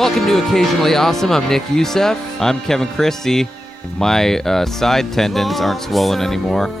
Welcome to Occasionally Awesome. I'm Nick Youssef. I'm Kevin Christie. My uh, side tendons aren't swollen anymore.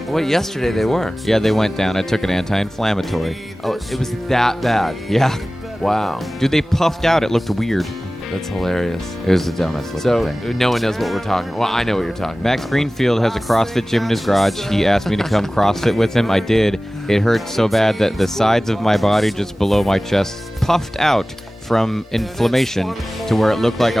Wait, yesterday they were. Yeah, they went down. I took an anti-inflammatory. Oh, it was that bad. Yeah, Wow, dude, they puffed out. It looked weird. that's hilarious. It was the dumbest looking So thing. no one knows what we're talking. Well, I know what you're talking. Max about. Greenfield has a CrossFit gym in his garage. He asked me to come CrossFit with him. I did. It hurt so bad that the sides of my body, just below my chest, puffed out from inflammation to where it looked like I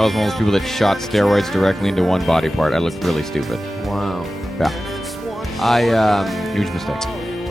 was one of those people that shot steroids directly into one body part. I looked really stupid. Wow. Yeah, I um, huge mistake.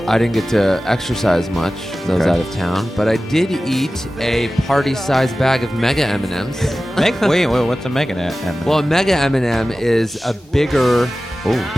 I didn't get to exercise much 'cause I was Okay. out of town, but I did eat a party-sized bag of Mega M&Ms. Meg, wait, wait, what's a Mega M? well, a Mega M&M is a bigger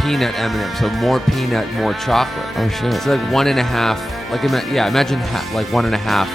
peanut M&M, so more peanut, more chocolate. oh shit. It's like one and a half. Like ima- yeah, imagine ha- like one and a half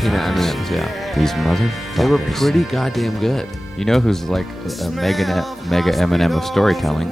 peanut M&Ms. Yeah, These mother. they were pretty goddamn good. You know who's like a mega mega M&M of storytelling?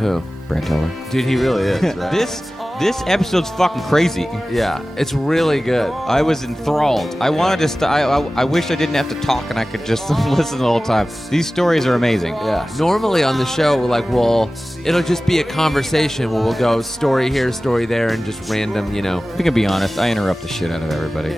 Who? Brandt Tobler. Dude, he really is. Right? This this episode's fucking crazy. yeah, it's really good. I was enthralled. I wanted to. St- I, I I wish I didn't have to talk and I could just listen the whole time. These stories are amazing. Yeah. Normally on the show, we're like, well, it'll just be a conversation where we'll go story here, story there, and just random, you know. We can be honest. I interrupt the shit out of everybody.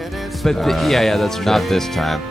But the, Uh, yeah, yeah, that's true. Not this time.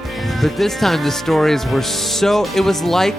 But this time the stories were so. It was like,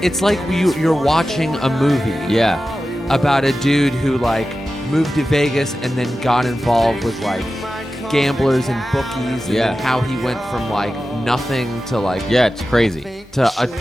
it's like you, you're watching a movie Yeah. about a dude who like moved to Vegas and then got involved with like gamblers and bookies, and Yeah. how he went from like nothing to like Yeah, it's crazy. to a. Yeah,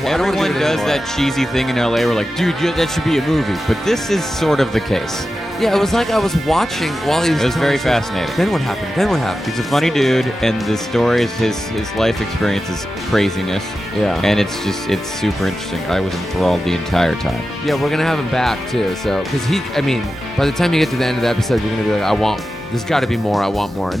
well, I don't wanna Everyone do does anymore. that cheesy thing in LA. We're like, dude, you, that should be a movie. But this is sort of the case. Yeah, it was like I was watching while he was. It was telling very the story. fascinating. Then what happened? Then what happened? He's a funny dude, and the story is his his life experience is craziness. Yeah. and it's just it's super interesting. I was enthralled the entire time. Yeah, we're gonna have him back too. So, because he, I mean, by the time you get to the end of the episode, you're gonna be like, I want. There's got to be more. I want more, and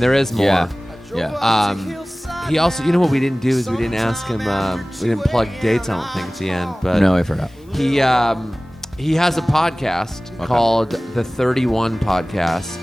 there is more. Yeah, yeah. Um, he also, you know what we didn't do is we didn't ask him. Um, we didn't plug dates. I don't think at the end, but no, I forgot. he um, he has a podcast Okay. called the 31 Podcast,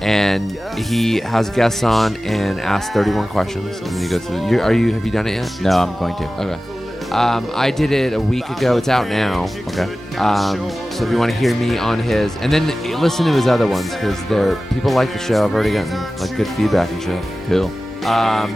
and he has guests on and asks 31 questions, and then you go through. You, are you? Have you done it yet? No, I'm going to. Okay. Um, I did it a week ago. It's out now. Okay. Um, so if you want to hear me on his, and then listen to his other ones because they're people like the show. I've already gotten like good feedback and shit. Cool. Um,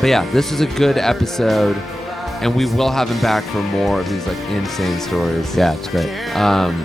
but yeah, this is a good episode, and we will have him back for more of these like insane stories. Yeah, it's great. Um,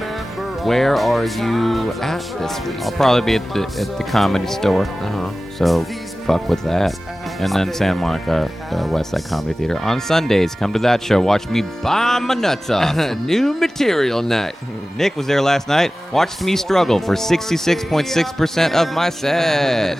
where are you at this week? I'll probably be at the at the comedy store, Uh huh. so fuck with that. And then Santa Monica uh, West Side Comedy Theater on Sundays. Come to that show. Watch me bomb my nuts off. New material night. Nick was there last night. Watched me struggle for 66.6% of my set.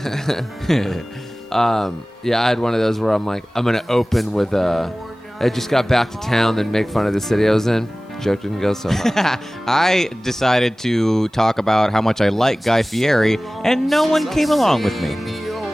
Um, yeah, I had one of those where I'm like, I'm gonna open with uh, I just got back to town, then make fun of the city I was in. Joke didn't go so hard. I decided to talk about how much I like Guy Fieri, and no one came along with me.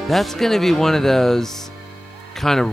That's gonna be one of those kind of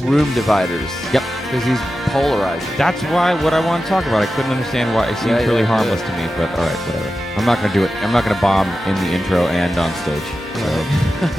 room dividers. Yep. because he's polarizing. That's why what I want to talk about. I couldn't understand why it seemed Yeah, yeah, really yeah. harmless to me, but all right, whatever. I'm not gonna do it. I'm not gonna bomb in the intro and on stage. So,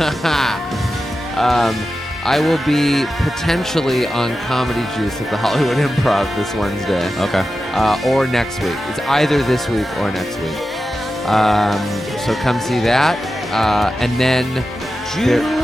um, I will be potentially on Comedy Juice at the Hollywood Improv this Wednesday. okay. uh, or next week. It's either this week or next week. Um, so come see that, uh, and then June there-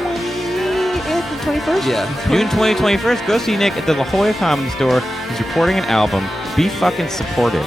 20th and 21st. Yeah. June 20th, 21st. Go see Nick at the La Jolla Comedy Store. He's recording an album. Be fucking supportive.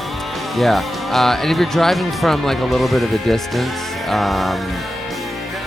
yeah. Uh, and if you're driving from like a little bit of a distance, um,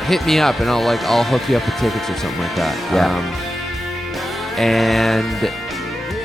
hit me up and I'll like I'll hook you up with tickets or something like that. Yeah. Um, and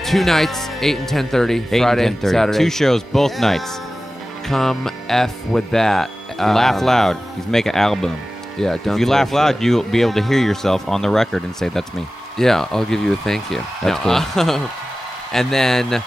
two nights, eight and ten thirty, Friday, and 10:30. Saturday. Two shows both nights. Come f with that. laugh Um, loud. He's make an album. Yeah. Don't if you laugh loud, you'll be able to hear yourself on the record and say, "That's me." Yeah, I'll give you a thank you. That's cool. and then,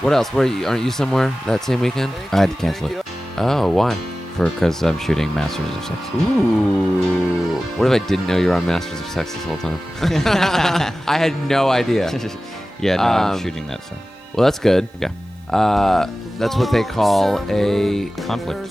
what else? Where you, aren't you somewhere that same weekend? I had to cancel it Oh, why? For because I'm shooting Masters of Sex. Ooh. What if I didn't know you were on Masters of Sex this whole time? I had no idea. yeah, no, I'm Um, shooting that. So Well, that's good. yeah, Uh, that's what they call a Conflict.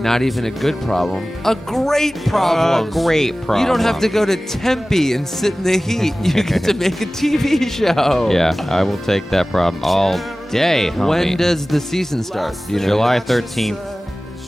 not even a good problem, a great problem. A great problem. You don't have to go to Tempe and sit in the heat. You get to make a TV show. Yeah, I will take that problem all day. homie. When does the season start? You know? July 13th.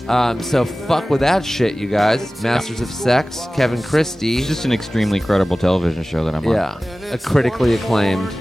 Um, so fuck with that shit, you guys. Masters of Sex, Kevin Christie. It's just an extremely credible television show that I'm on. yeah, a critically acclaimed,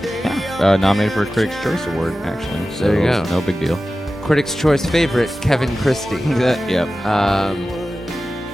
Uh, nominated for a Critics' Choice Award, actually. So There you go. No big deal. Critics' Choice favorite, Kevin Christie. yep. um,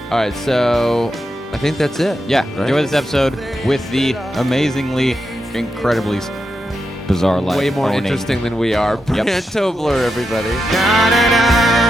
all right, so I think that's it. Yeah, right? enjoy this episode with the amazingly, incredibly bizarre life. Way more owning- interesting than we are. Yep. Brandt Tobler, everybody.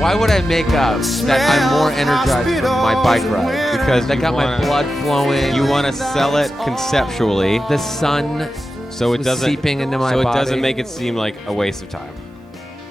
Why would I make up that I'm more energized from my bike ride? Because that you got my wanna- blood flowing. You want to sell it conceptually, the sun so it was doesn't seeping into my body. so it body. doesn't make it seem like a waste of time.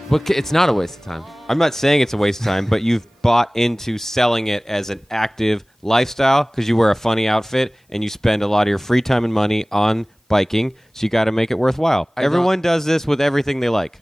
But it's not a waste of time. I'm not saying it's a waste of time, but you've bought into selling it as an active lifestyle because you wear a funny outfit and you spend a lot of your free time and money on biking. So you got to make it worthwhile. Everyone does this with everything they like.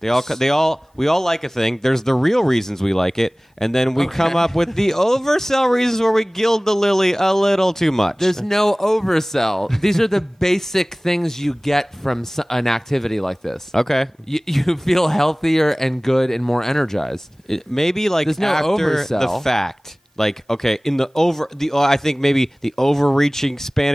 They all, they all, we all like a thing. There's the real reasons we like it, and then we come up with the oversell reasons where we gild the lily a little too much. There's no oversell. These are the basic things you get from s- an activity like this. okay, You, you feel healthier and good and more energized. It- maybe like There's no after the fact like okay in the over the uh, i think maybe the overreaching span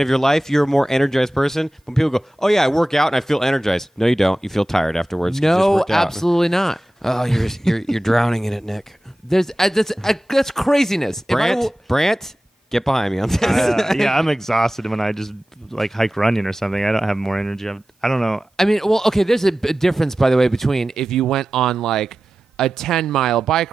of your life you're a more energized person when people go oh yeah i work out and i feel energized no you don't you feel tired afterwards No, worked out. absolutely not. oh you're, you're you're drowning in it nick There's uh, that's uh, that's craziness. Brandt w- brandt get behind me on this Uh, yeah, I'm exhausted when I just like hike running or something. I don't have more energy. I'm, I don't know. I mean, well, okay. There's a b- difference, by the way, between if you went on like a 10 mile bike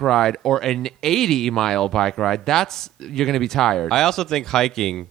ride or an 80 mile bike ride. That's you're going to be tired. i also think hiking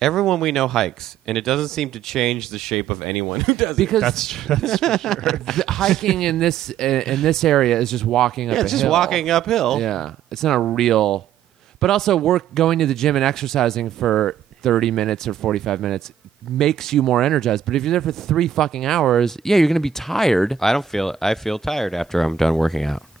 everyone we know hikes and it doesn't seem to change the shape of anyone who does it. because That's. That's for sure. the hiking in this uh, in this area is just walking up. yeah, a it's just hill. walking uphill Yeah, it's not a real. But also, work going to the gym and exercising for thirty minutes or forty five minutes makes you more energized. But if you're there for three fucking hours, yeah, you're going to be tired. I don't feel I feel tired after I'm done working out.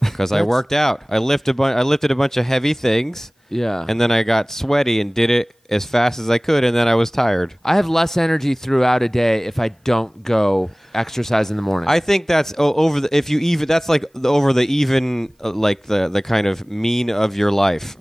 Because I worked out. I lifted a bu- I lifted a bunch of heavy things Yeah, and then I got sweaty and did it as fast as I could and then I was tired. I have less energy throughout a day if I don't go exercise in the morning. I think that's over the if you even that's like the, over the even uh, like the the kind of mean of your life.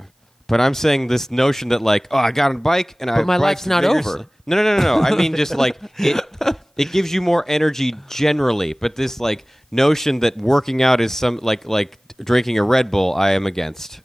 But I'm saying this notion that like oh I got on a bike and I But my life's not vigorously- over. No no no no. I mean just like it it gives you more energy generally. But this like notion that working out is some like like drinking a Red Bull I am against.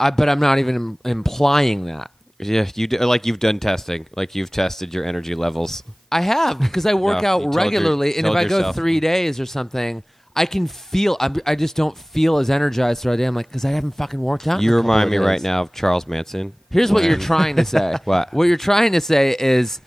I, but I'm not even im- implying that. Yeah, you do, like you've done testing, like you've tested your energy levels. I have because I work No, you out told your- regularly, and if told I go yourself. three days or something, I can feel. I'm, I just don't feel as energized throughout the day. I'm like, because I haven't fucking worked out. in You a couple remind of me days. right now of Charles Manson. Here's what you're trying to say. What? What you're trying to say is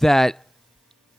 that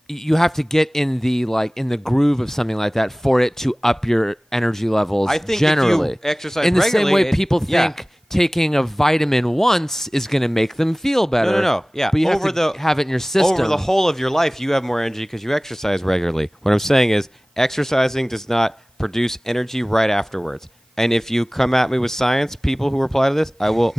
y- you have to get in the like in the groove of something like that for it to up your energy levels. I think if you generally, exercise in the same regularly, way it- people yeah. think taking a vitamin once is going to make them feel better. No, no, no. Yeah, but you over have to the have it in your system Over the whole of your life, you have more energy because you exercise regularly. What I'm saying is, exercising does not produce energy right afterwards. And if you come at me with science, people who reply to this, I will,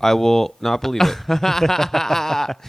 I will not believe it.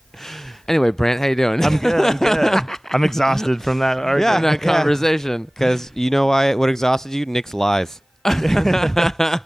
Anyway, Brandt, how you doing? I'm good. I'm good. I'm exhausted from that in argument. that yeah. conversation. Because you know why? What exhausted you? Nick's lies.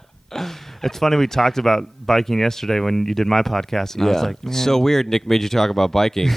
It's funny we talked about biking yesterday when you did my podcast, and I was like, man, So weird. Nick made you talk about biking.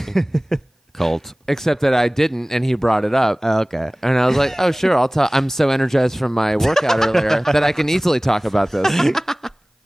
Cult. Except that I didn't, and he brought it up. Oh, okay. And I was like, "Oh, sure, I'll talk." I'm so energized from my workout earlier that I can easily talk about this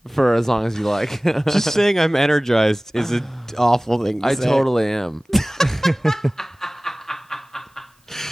for as long as you like. Just saying I'm energized is an awful thing. To I say. totally am.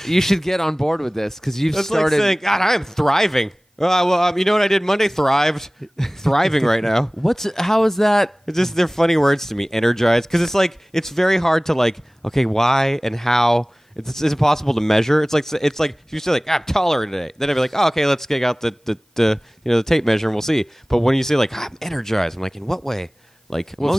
you should get on board with this because you've That's started. like saying, God, I am thriving. Uh, well, um, you know what I did Monday? Thrived. Thriving right now. What's how is that? It's just they're funny words to me. Energized because it's like it's very hard to like. Okay, why and how It's, it's impossible to measure. It's like it's like if you say like I'm taller today, then I'd be like, oh, okay, let's get out the, the, the you know the tape measure and we'll see. But when you say like I'm energized, I'm like, in what way? Like Well, if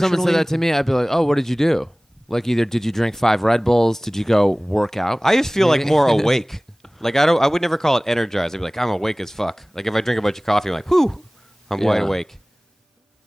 someone said that to me, I'd be like, "Oh, what did you do? Like, either did you drink five Red Bulls? Did you go work out? I just feel like more awake. Like I don't. I would never call it energized. I'd be like, I'm awake as fuck. Like if I drink a bunch of coffee, I'm like, whew, I'm wide Yeah. awake.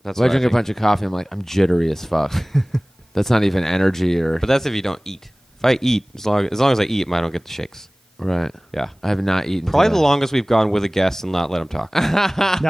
That's If I what drink a think. bunch of coffee, I'm like, I'm jittery as fuck. That's not even energy or But that's if you don't eat. If I eat, as long as long as I eat, I don't get the shakes. right. Yeah. I have not eaten. Probably today. the longest we've gone with a guest and not let him talk. No,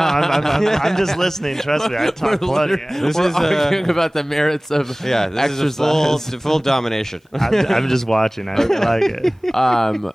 I'm, I'm, I'm, I'm just listening. Trust me, I talk plenty. This We're is, uh, arguing about the merits of yeah, this exercise. is a full full domination. I'm, I'm just watching. I like it. um,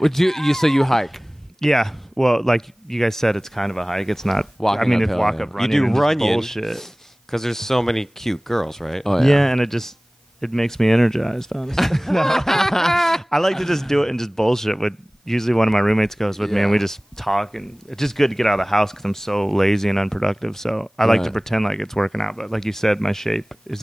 would you you so you hike? Yeah. Well, like you guys said, it's kind of a hike. It's not. Walking I mean, if uphill, walk yeah. up You do and just Runyon. bullshit. Because there's so many cute girls, right? Oh Yeah. yeah. and it just it makes me energized. Honestly, no. I like to just do it and just bullshit. With usually one of my roommates goes with me, and we just talk. And it's just good to get out of the house because I'm so lazy and unproductive. So I like to Right. pretend like it's working out, but like you said, my shape is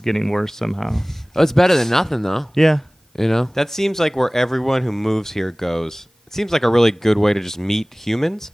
getting worse somehow. Oh, it's better than nothing though. Yeah. You know. That seems like where everyone who moves here goes. It seems like a really good way to just meet humans.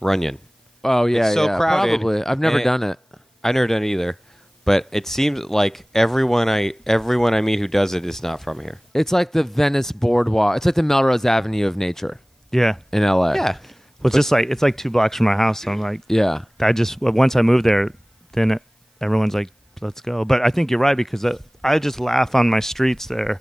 Runyon. Oh yeah, It's so yeah. crowded, Probably. I've never and- done it. I've never done it either, but it seems like everyone I everyone I meet who does it is not from here. It's like the Venice boardwalk. It's like the Melrose Avenue of nature Yeah. in LA. Yeah, Well, it's just like it's like two blocks from my house. So I'm like, Yeah. I just once I moved there, then everyone's like, "Let's go." But I think you're right because uh, I just laugh on my streets there.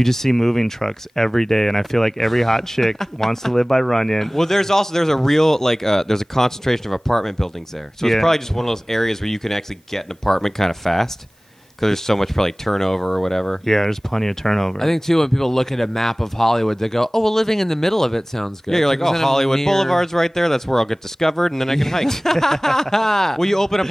You just see moving trucks every day, and I feel like every hot chick wants to live by Runyon. Well, there's also there's a real like uh, there's a concentration of apartment buildings there, so Yeah. it's probably just one of those areas where you can actually get an apartment kind of fast because there's so much probably turnover or whatever. Yeah, there's plenty of turnover. I think too when people look at a map of Hollywood, they go, "Oh, well, living in the middle of it sounds good." Yeah, you're like, oh, Isn't it Hollywood near- Boulevard's right there. That's where I'll get discovered, and then I can hike. well, you open up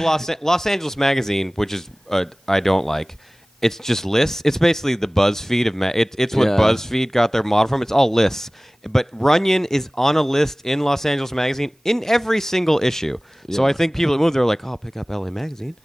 Los, Los Angeles Magazine, which is uh, I don't like. It's just lists. It's basically the BuzzFeed of ma- it, it's what Yeah. BuzzFeed got their model from. It's all lists. But Runyon is on a list in Los Angeles Magazine in every single issue. So I think people that move, they're like, oh, I'll pick up LA Magazine.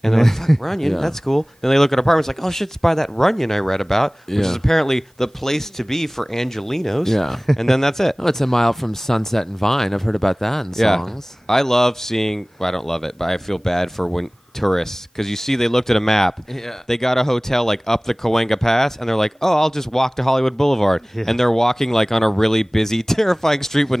And they're like, fuck, Runyon, Yeah. that's cool. Then they look at apartments like, oh, shit, it's by that Runyon I read about, which Yeah. is apparently the place to be for Angelenos. Yeah. And then that's it. Oh, it's a mile from Sunset and Vine. I've heard about that in songs. I love seeing. Well, I don't love it, but I feel bad for when tourists because you see they looked at a map. Yeah. They got a hotel like up the Cahuenga Pass, and they're like, "Oh, I'll just walk to Hollywood Boulevard." Yeah. And they're walking like on a really busy, terrifying street with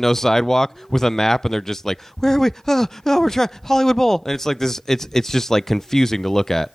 no sidewalk with a map, and they're just like, "Where are we? Oh, oh we're trying Hollywood Bowl." And it's like this. It's it's just like confusing to look at.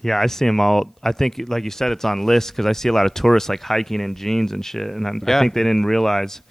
yeah, I see them all. I think, like you said, it's on lists because I see a lot of tourists like hiking in jeans and shit, and I'm, Yeah. I think they didn't realize.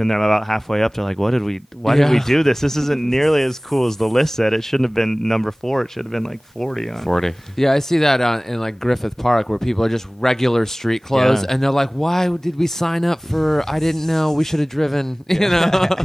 And then they're about halfway up. They're like, "What did we? Why did we do this? This isn't nearly as cool as the list said. It shouldn't have been number four. It should have been like forty on." Forty. Yeah, I see that on, in like Griffith Park where people are just regular street clothes, Yeah. and they're like, "Why did we sign up for? I didn't know. We should have driven." You know.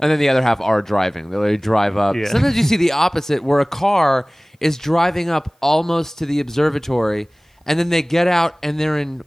and then the other half are driving. They drive up. Yeah. Sometimes you see the opposite, where a car is driving up almost to the observatory, and then they get out and they're in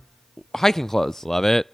hiking clothes, Love it.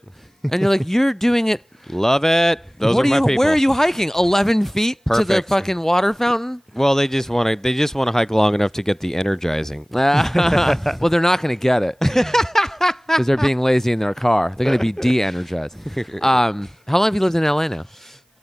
and you're like, "You're doing it." Love it. Those what are are my you? people. Where are you hiking? Eleven feet to the fucking water fountain? Well, they just want to. They just want to hike long enough to get the energizing. well, they're not going to get it because they're being lazy in their car. They're going to be de-energized. Um, how long have you lived in LA now?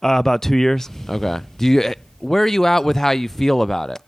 Uh, about two years. Okay. Do you? Where are you at with how you feel about it?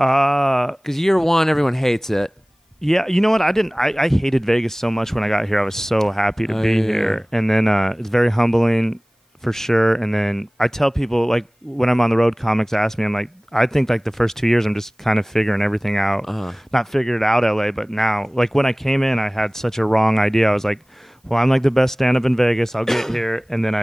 Uh, Because year one, everyone hates it. Yeah, you know what? I didn't. I, I hated Vegas so much when I got here. I was so happy to Oh, be yeah, here, and then uh, it's very humbling for sure. And then I tell people like when I'm on the road, comics ask me, I'm like, I think like the first two years, I'm just kind of figuring everything out. Uh-huh. Not figured out LA, but now, like when I came in, I had such a wrong idea. I was like, well, I'm like the best stand up in Vegas. I'll get here, and then I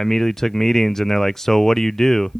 immediately took meetings, and they're like, so what do you do?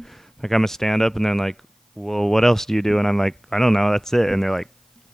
Like I'm a stand up, and they're like, well, what else do you do? And I'm like, I don't know. That's it. And they're like,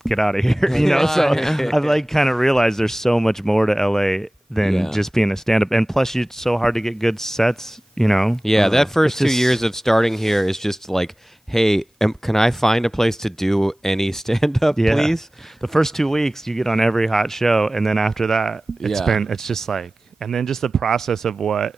get out of here. You know, so I've like kind of realized there's so much more to LA than Yeah. just being a stand up. And plus it's so hard to get good sets, you know. Yeah, Uh, that first two just- years of starting here is just like, hey, um, can I find a place to do any stand up, Yeah. please? The first 2 weeks you get on every hot show and then after that it's Yeah. been it's just like and then just the process of what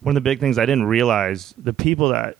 one of the big things I didn't realize the people that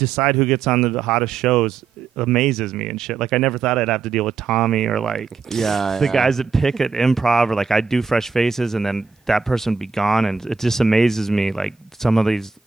decide who gets on the hottest shows amazes me and shit. Like I never thought I'd have to deal with Tommy or like Yeah, the yeah. guys that pick at improv or like I do fresh faces and then that person would be gone and it just amazes me like some of these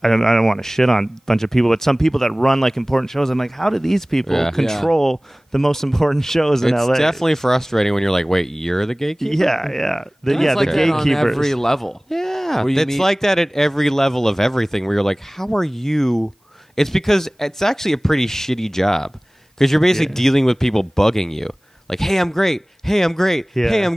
I don't, I don't want to shit on a bunch of people, but some people that run like important shows, I'm like, how do these people Yeah. control the most important shows in It's LA? It's definitely frustrating when you're like, wait, you're the gatekeeper. yeah, yeah, the, yeah, like the that on gatekeepers. every level. Yeah, it's meet- like that at every level of everything. Where you're like, how are you? It's because it's actually a pretty shitty job because you're basically Yeah. dealing with people bugging you. Like, hey, I'm great. Hey, I'm great. Yeah. Hey, I'm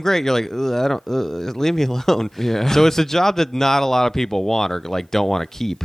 great. You're like, I don't. Uh, leave me alone. Yeah. So it's a job that not a lot of people want or like don't want to keep.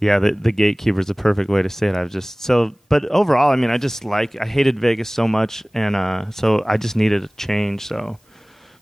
Yeah, the the gatekeeper is the perfect way to say it. I've just so, but overall, I mean, I just like I hated Vegas so much, and uh, so I just needed a change. So,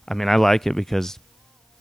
I mean, I like it because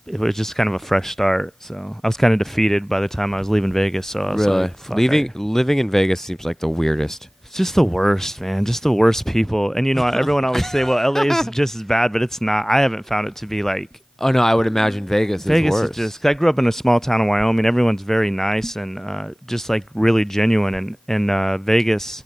it was just kind of a fresh start. So I was kind of defeated by the time I was leaving Vegas. So I was Really? like, Leaving I- living in Vegas seems like the weirdest. it's just the worst, man. Just the worst people. And you know, everyone always say, "Well, LA is just as bad," but it's not. I haven't found it to be like Oh no, I would imagine Vegas. Vegas is is just. I grew up in a small town in Wyoming. Everyone's very nice and uh, just like really genuine. And and uh, Vegas,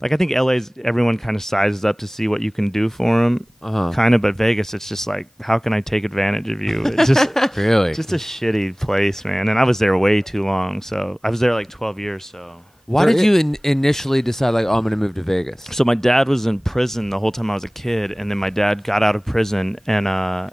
like I think LA's everyone kind of sizes up to see what you can do for them, Uh-huh. kind of. But Vegas, it's just like, how can I take advantage of you? It's just Really? just a shitty place, man. And I was there way too long. So I was there like twelve years. So. Why There did i- you in- initially decide like, oh, I'm going to move to Vegas? So my dad was in prison the whole time I was a kid, and then my dad got out of prison, and uh,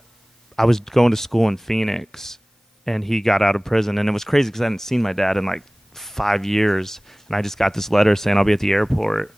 I was going to school in Phoenix, and he got out of prison, and it was crazy because I hadn't seen my dad in like five years, and I just got this letter saying I'll be at the airport,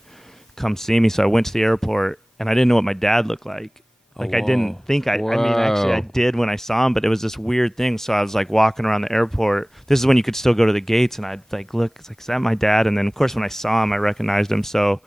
come see me. So I went to the airport, and I didn't know what my dad looked like. Like I didn't think I. I mean, actually, I did when I saw him, but it was this weird thing. So I was like walking around the airport. This is when you could still go to the gates, and I'd like look. It's like, is that my dad? And then of course when I saw him, I recognized him. So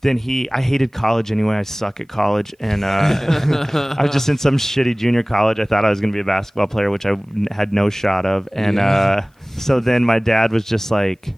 then he, I hated college anyway. I suck at college, and uh, I was just in some shitty junior college. I thought I was going to be a basketball player, which I had no shot of. And Yeah. uh, so then my dad was just like,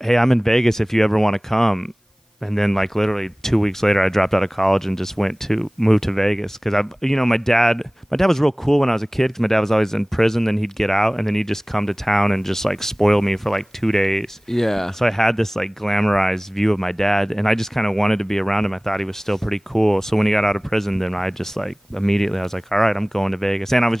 "Hey, I'm in Vegas. If you ever want to come." And then, like literally two weeks later, I dropped out of college and just went to moved to Vegas because I, you know, my dad, my dad was real cool when I was a kid because my dad was always in prison. Then he'd get out and then he'd just come to town and just like spoil me for like two days. Yeah. So I had this like glamorized view of my dad, and I just kind of wanted to be around him. I thought he was still pretty cool. So when he got out of prison, then I just like immediately I was like, all right, I'm going to Vegas, and I was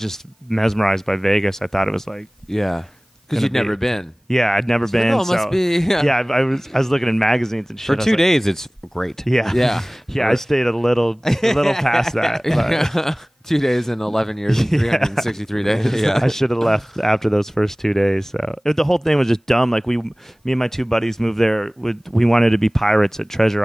just mesmerized by Vegas. I thought it was like, yeah. Because you'd be- never been. yeah, I'd never It's like, been. oh, it must be- yeah. yeah, I, I was I was looking in magazines and shit. For I was two like- days, it's great. Yeah, Yeah. yeah. I stayed a little a little past that. But Two days and 11 years and 363 days. Yeah. I should have left after those first two days. So it- the whole thing was just dumb. Like we, me and my two buddies moved there. With, we wanted to be pirates at Treasure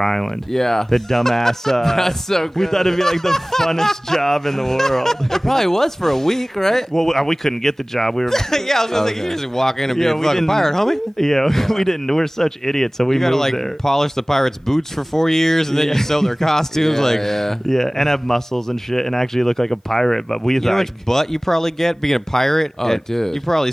Island. Yeah. the dumbass. Uh, That's so We thought it'd be like the funnest job in the world. It probably was for a week, right? Well, we, we couldn't get the job. We were, yeah, I was gonna say Okay. you just walk in and be a we fucking didn't- pirate, homie. yeah, we didn't. We're such idiots. So we You gotta moved like there. polish the pirates' boots for four years, and then Yeah. you sell their costumes. Yeah, like, yeah. yeah, and have muscles and shit, and actually look like a pirate. But we you know how thought much butt you probably get being a pirate? Oh, And dude. you probably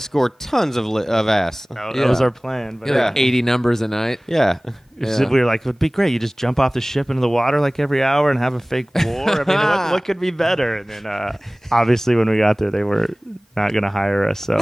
score tons of li- of ass. no, Yeah. that was our plan. But You like Yeah. 80 numbers a night. Yeah, It's- Yeah. we were like, it would be great. You just jump off the ship into the water like every hour and have a fake war. I mean, what, what could be better? And then uh, obviously when we got there, they were not going to hire us. So,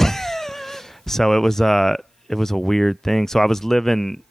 so it was uh, it was a weird thing. So I was living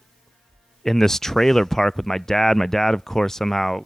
in this trailer park with my dad. My dad, of course, somehow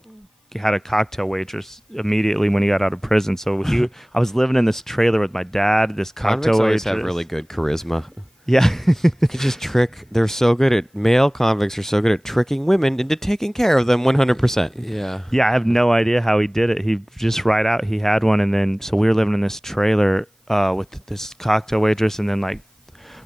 had a cocktail waitress immediately when he got out of prison. So he, I was living in this trailer with my dad. This convicts cocktail always waitress. have really good charisma. yeah. You could just trick. They're so good at male convicts are so good at tricking women into taking care of them one hundred percent. Yeah. Yeah, I have no idea how he did it. He just right out he had one, and then so we were living in this trailer uh, with this cocktail waitress, and then like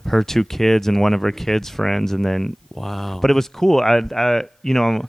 her two kids and one of her kids' friends, and then Wow. but it was cool. I, I you know,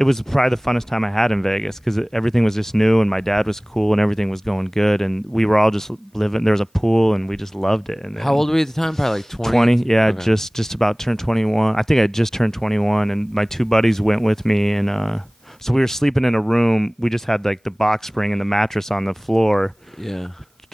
it was probably the funnest time I had in Vegas because everything was just new, and my dad was cool, and everything was going good, and we were all just living. There was a pool, and we just loved it. And How old were you at the time? Probably like 20. 20 yeah Okay. just just about turned 21 i think i just turned 21 and my two buddies went with me and uh so we were sleeping in a room we just had like the box spring and the mattress on the floor Yeah.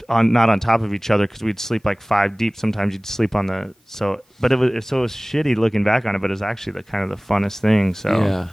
on not on top of each other because we'd sleep like five deep sometimes you'd sleep on the so but it was so it was shitty looking back on it but it was actually the kind of the funnest thing so Yeah.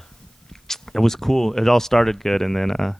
It was cool it all started good and then uh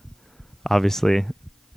obviously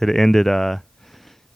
it ended uh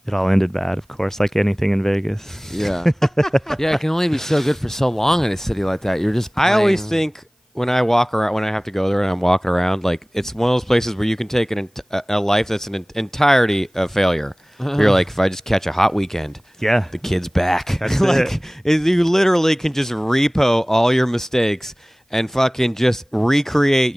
it all ended bad, of course, like anything in Vegas. Yeah. yeah, it can only be so good for so long in a city like that. You're just. I always think when I walk around, when I have to go there and I'm walking around, like it's one of those places where you can take an ent- a a life that's an ent- entirety of failure. You're like, if I just catch a hot weekend, Yeah. the kid's back. That's like it. it- you literally can just repo all your mistakes and fucking just recreate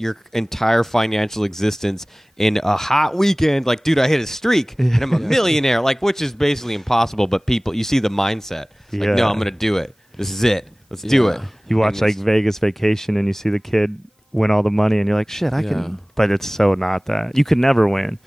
your entire financial existence in a hot weekend. Like, dude, I hit a streak and I'm a millionaire. Like, which is basically impossible. But people, you see the mindset. Like, Yeah. no, I'm gonna do it. This is it. Let's do it. You watch like Vegas Vacation and you see the kid win all the money and you're like, shit, I Yeah. can. But it's so not that. You could never win.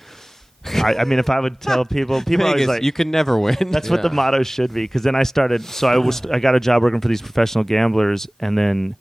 I, I mean, if I would tell people, people are always like, you can never win. That's what the Yeah. motto should be. Because then I started. So I was. I got a job working for these professional gamblers, and then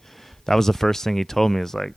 that was the first thing he told me is like,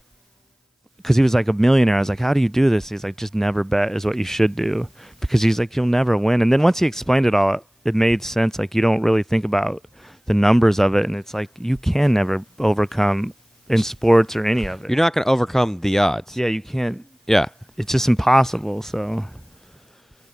because he was like a millionaire. I was like, how do you do this? He's like, just never bet is what you should do. Because he's like, you'll never win. And then once he explained it all, it made sense. Like you don't really think about the numbers of it, and it's like you can never overcome in sports or any of it. You're not going to overcome the odds. Yeah, you can't. Yeah. It's just impossible. So.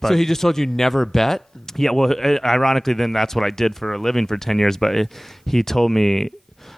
so he just told you never bet? Yeah, well, ironically, then that's what I did for a living for ten years. But it, he told me,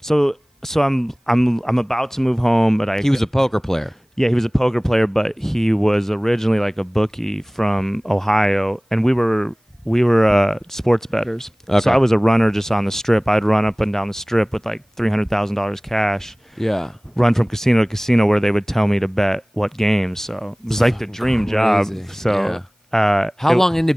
so so I'm I'm I'm about to move home, but I He was a poker player. yeah he was a poker player, but he was originally like a bookie from Ohio, and we were we were uh, sports betters. Okay. So I was a runner just on the strip. I'd run up and down the strip with like three hundred thousand dollars cash. Yeah. Run from casino to casino where they would tell me to bet what games. So it was like the dream job. Crazy. So uh, How it- long into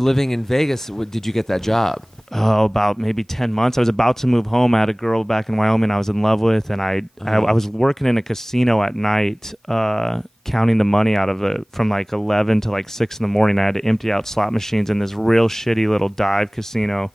living in Vegas w- did you get that job? Oh, about maybe 10 months. I was about to move home. I had a girl back in Wyoming I was in love with, and I, I, Uh-huh. I was working in a casino at night, uh, counting the money out of it from like 11 to like 6 in the morning. I had to empty out slot machines in this real shitty little dive casino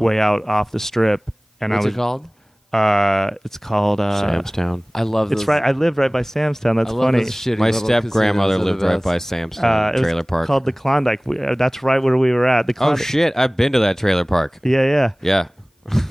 way out off the strip. And What's I was, it called? Uh, it's called, uh, Sam's Town. I love it's those. right. I lived right by Sam's Town. That's I love funny. those shitty My little step grandmother casinos that lived right best. by Sam's Town Uh, it was trailer park. called the Klondike. We, uh, that's right where we were at. The oh Klondike. shit! I've been to that trailer park. Yeah, yeah. Yeah,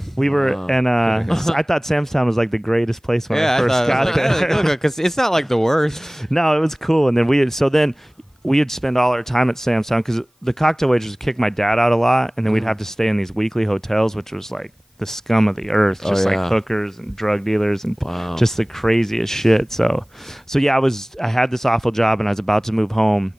We were, Wow. and uh, I thought Sam's Town was like the greatest place when yeah. I first thought, got like, there. because it's not like the worst. no, it was cool. And then we had, so then we would spend all our time at Sam's Town because the cocktail waitress would kick my dad out a lot, and then we'd have to stay in these weekly hotels, which was like the scum of the earth, Oh, just yeah. like hookers and drug dealers and Wow. just the craziest shit. So, so yeah, I was I had this awful job, and I was about to move home.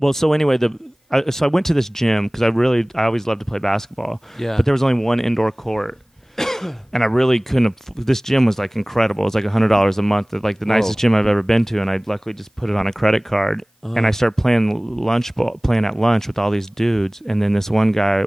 Well, so anyway, the I, so I went to this gym because I really I always loved to play basketball. Yeah. But there was only one indoor court. and I really couldn't. This gym was like incredible. It was like hundred dollars a month, like the Whoa. nicest gym I've ever been to. And I luckily just put it on a credit card. And I uh-huh. started playing lunch ball, playing at lunch with all these dudes. And then this one guy,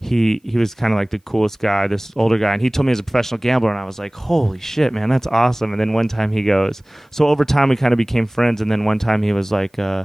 he he was kind of like the coolest guy, this older guy, and he told me he was a professional gambler, and I was like, holy shit, man, that's awesome. And then one time he goes, so over time we kind of became friends, and then one time he was like, uh,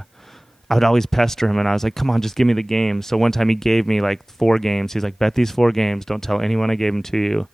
I would always pester him, and I was like, come on, just give me the games. So one time he gave me like four games. He's like, bet these four games, don't tell anyone I gave them to you.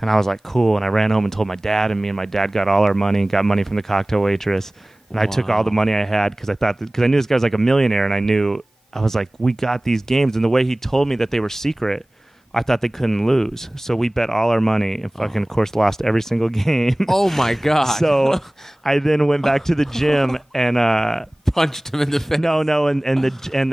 And I was like, cool. And I ran home and told my dad, and me and my dad got all our money and got money from the cocktail waitress. And I took all the money I had because I thought because I knew this guy was like a millionaire, and I knew I was like, we got these games, and the way he told me that they were secret, I thought they couldn't lose. So we bet all our money, and fucking, of course, lost every single game. Oh my god! so I then went back to the gym and. uh punched him in the face. no, no, and and the and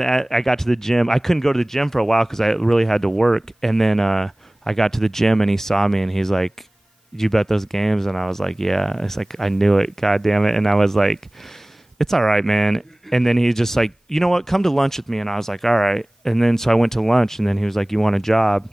the, I got to the gym. I couldn't go to the gym for a while because I really had to work. And then uh, I got to the gym and he saw me and he's like, "You bet those games?" And I was like, "Yeah." It's like I knew it. God damn it! And I was like, "It's all right, man." And then he's just like, "You know what? Come to lunch with me." And I was like, "All right." And then so I went to lunch and then he was like, "You want a job?"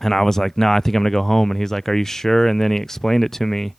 And I was like, "No, I think I'm gonna go home." And he's like, "Are you sure?" And then he explained it to me.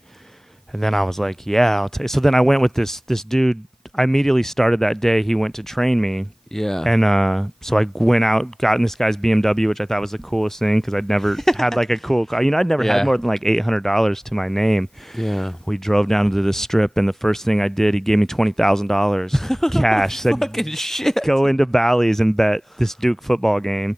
And then I was like, "Yeah, I'll take." So then I went with this this dude. I immediately started that day. He went to train me, Yeah. and uh, so I went out, got in this guy's BMW, which I thought was the coolest thing because I'd never had like a cool car. You know, I'd never Yeah. had more than like eight hundred dollars to my name. yeah. We drove down to the strip, and the first thing I did, he gave me twenty thousand dollars cash. Said, Fucking shit. "Go into Bally's and bet this Duke football game."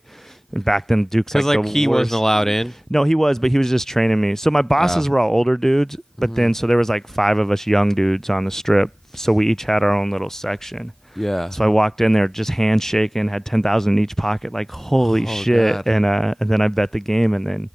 And back then, Duke's like, like the he worst. wasn't allowed in. No, he was, but he was just training me. So my bosses were all older dudes, but Mm-hmm. then so there was like five of us young dudes on the strip. So we each had our own little section. Yeah. So I walked in there just handshaking, had ten thousand in each pocket, like holy Oh, shit. God. And uh, and then I bet the game, and then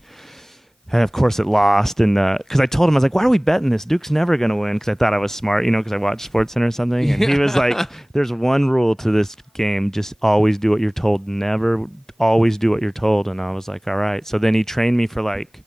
And of course, it lost. And because I told him, I was like, "Why are we betting this? Duke's never going to win." Because I thought I was smart, you know, because I watched Sports Center or something. And he was like, "There's one rule to this game: just always do what you're told. Never, always do what you're told." And I was like, "All right." So then he trained me for like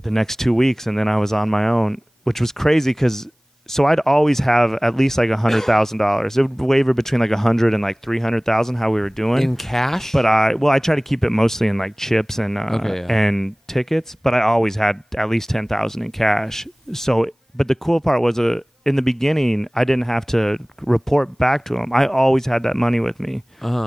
the next two weeks, and then I was on my own, which was crazy because so I'd always have at least like a hundred thousand dollars. It would waver between like a hundred and like three hundred thousand, how we were doing. in cash. but I well, I try to keep it mostly in like chips and uh, Okay, yeah. and tickets. But I always had at least ten thousand in cash. So, but the cool part was uh, in the beginning, I didn't have to report back to him. I always had that money with me, Uh-huh.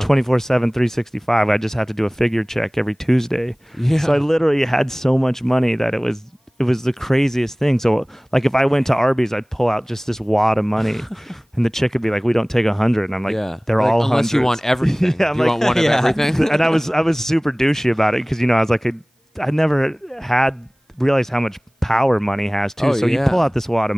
twenty four seven, three sixty five. I just have to do a figure check every Tuesday. Yeah. So I literally had so much money that it was it was the craziest thing. So like if I went to Arby's, I'd pull out just this wad of money, and the chick would be like, "We don't take a hundred. And I'm like, yeah, "They're Like, all unless you want everything. Yeah, I'm you like- want one Yeah. of everything. and I was I was super douchey about it because you know I was like I, I never had realized how much power money has too. Oh, so yeah. you pull out this wad of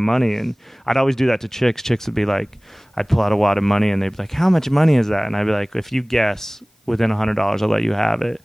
money, and I'd always do that to chicks. Chicks would be like, I'd pull out a wad of money, and they'd be like, "How much money is that?" And I'd be like, "If you guess within a hundred dollars, I'll let you have it."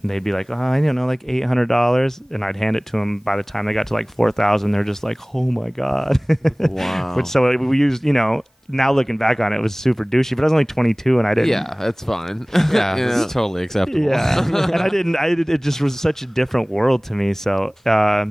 And they'd be like, "Oh, I don't know, like eight hundred dollars," and I'd hand it to them. By the time they got to like four thousand, they're just like, "Oh my god!" wow. Which so we used, you know, now looking back on it, it was super douchey. But I was only twenty two, and I didn't. yeah, that's fine. Yeah, Yeah. it's totally acceptable. Yeah, and I didn't. I did, it just was such a different world to me. So, uh,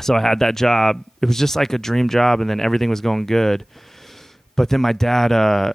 so I had that job. It was just like a dream job, and then everything was going good. But then my dad. Uh,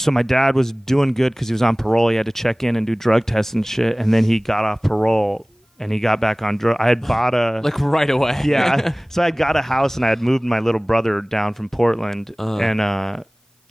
so my dad was doing good because he was on parole. He had to check in and do drug tests and shit. And then he got off parole and he got back on drug. I had bought a like right away. yeah. so I got a house and I had moved my little brother down from Portland, Uh. and uh,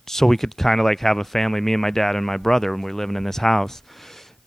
so we could kind of like have a family, me and my dad and my brother, and we were living in this house.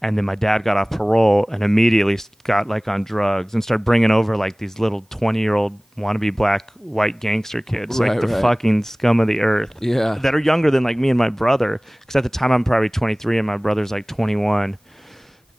And then my dad got off parole and immediately got like on drugs and started bringing over like these little twenty year old wannabe black white gangster kids, Right, like the right. fucking scum of the earth yeah. that are younger than like me and my brother. Because at the time I'm probably 23 and my brother's like 21,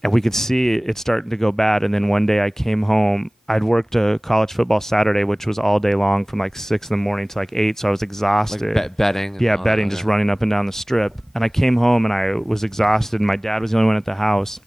and we could see it starting to go bad. And then one day I came home. I'd worked a college football Saturday, which was all day long from like six in the morning to like eight. So I was like exhausted. bet- betting. yeah, betting, just running up and down the strip. And I came home and I was exhausted. And my dad was the only one at the house.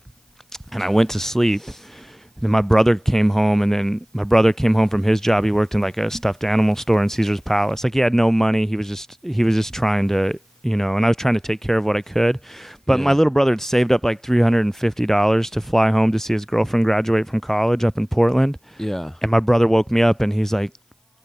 And I went to sleep. And then my brother came home, and then my brother came home from his job. He worked in like a stuffed animal store in Caesar's Palace. Like he had no money. He was just he was just trying to you know, and I was trying to take care of what I could. But Yeah. my little brother had saved up like three hundred and fifty dollars to fly home to see his girlfriend graduate from college up in Portland. Yeah. And my brother woke me up and he's like,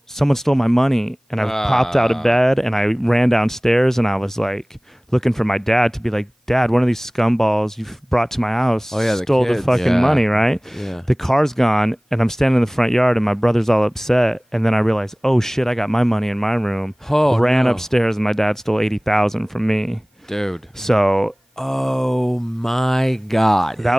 Someone stole my money. And I popped out of Ah. bed and I ran downstairs and I was like looking for my dad to be like, Dad, one of these scumballs you brought to my house Oh, yeah, the stole the kids. fucking Yeah. money, right? Yeah. The car's gone and I'm standing in the front yard and my brother's all upset. And then I realize, oh shit, I got my money in my room. Oh, ran no. upstairs and my dad stole 80000 from me. Dude. So Oh my god. that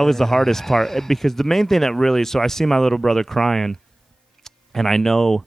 was the hardest part eh, because the main thing that really so I see my little brother crying, and I know,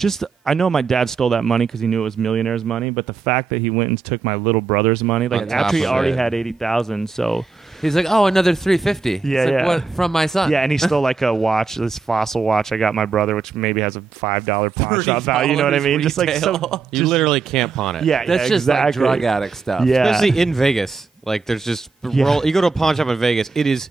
just I know my dad stole that money because he knew it was millionaire's money. But the fact that he went and took my little brother's money, like On top after he of already it. had eighty thousand, so He's like, oh, another three fifty. Yeah, like, yeah. What, from my son. yeah, and he stole like a watch, this fossil watch I got my brother, which maybe has a five dollar pawn shop value. You know what I $30 mean? Just like so, retail. You literally can't pawn it. yeah, That's yeah, just like drug addict stuff. Yeah. Especially in Vegas. Like there's just Yeah. roll you go to a pawn shop in Vegas, it is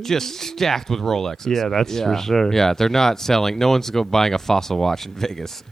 just stacked with Rolexes. Yeah, that's Yeah. for sure. Yeah, they're not selling no one's go buying a fossil watch in Vegas.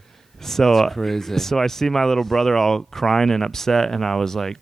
So It's crazy. So I see my little brother all crying and upset, and I was like,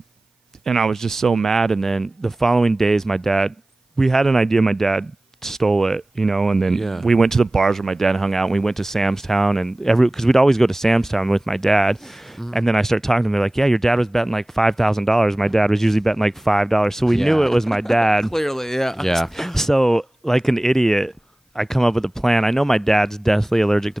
and I was just so mad. And then the following days, my dad, we had an idea. My dad stole it, you know, and then Yeah. we went to the bars where my dad hung out. and We went to Sam's Town, and every because we'd always go to Sam's Town with my dad. Mm-hmm. And then I start talking to them. They're like, "Yeah, your dad was betting like five thousand dollars. My dad was usually betting like five dollars. So we knew it was my dad. Clearly, yeah. Yeah. so like an idiot, I come up with a plan. I know my dad's deathly allergic to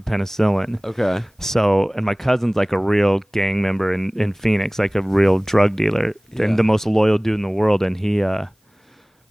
penicillin. Okay. So, and my cousin's like a real gang member in, in Phoenix, like a real drug dealer Yeah. and the most loyal dude in the world. And he, uh,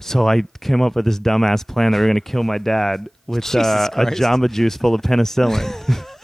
so I came up with this dumbass plan that we are going to kill my dad with uh, a Christ. Jamba Juice full of penicillin.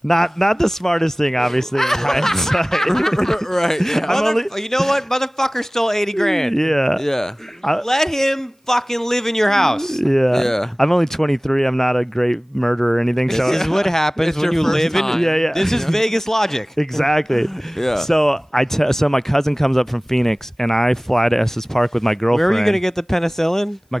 not not the smartest thing, obviously. In hindsight. right. Yeah. I'm Mother- only- you know what? Motherfucker stole 80 grand. yeah, yeah. Let him fucking live in your house. yeah, Yeah. I'm only 23. I'm not a great murderer or anything. So This is what happens It's when your you first live time. in. Yeah, yeah. This is Vegas logic. exactly. Yeah. So I te- so my cousin comes up from Phoenix, and I fly to Estes Park with my girlfriend. Where are you going to get the penicillin? My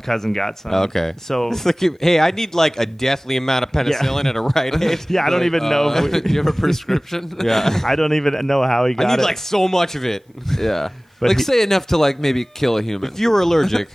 cousin got some. Okay. So It's like, hey, I need like a deathly amount of penicillin at a Rite. Aid. yeah, I don't even know. Uh, If we, do you have a prescription? Yeah. I don't even know how he got it. I need it. like so much of it. Yeah. But like he- say enough to like maybe kill a human. If you were allergic,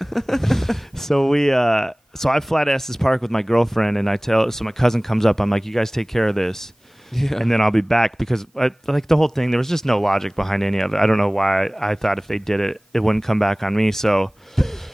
So we, uh, so I fly to Estes Park with my girlfriend, and I tell. So my cousin comes up. I'm like, "You guys take care of this, yeah. and then I'll be back." Because I, like the whole thing, there was just no logic behind any of it. I don't know why I thought if they did it, it wouldn't come back on me. So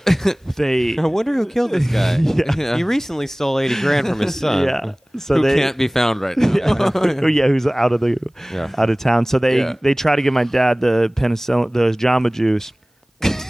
they, I wonder who killed this guy. Yeah. He recently stole 80 grand from his son. yeah. So Who they, can't be found right now. oh, yeah, who's out of the Yeah. out of town. So they Yeah. they try to give my dad the penicillin, the Jamba juice.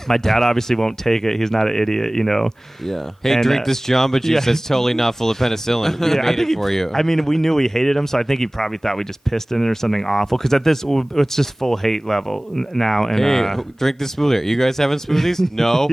My dad obviously won't take it. He's not an idiot, you know. yeah. Hey, And, drink uh, this Jamba juice yeah. that's totally not full of penicillin. We Yeah, I made think it he- for you. I mean, we knew we hated him, so I think he probably thought we just pissed in it or something awful. Because at this, it's just full hate level now. And hey, uh, drink this smoothie. Are You guys having smoothies? No.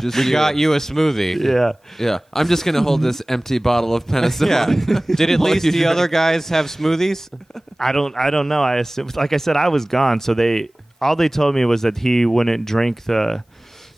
Just We got you a smoothie. yeah, Yeah. I'm just gonna hold this empty bottle of penicillin. Yeah. Did at least the drink. other guys have smoothies? I don't, I don't know. I assume, like I said, I was gone, so they all they told me was that he wouldn't drink the,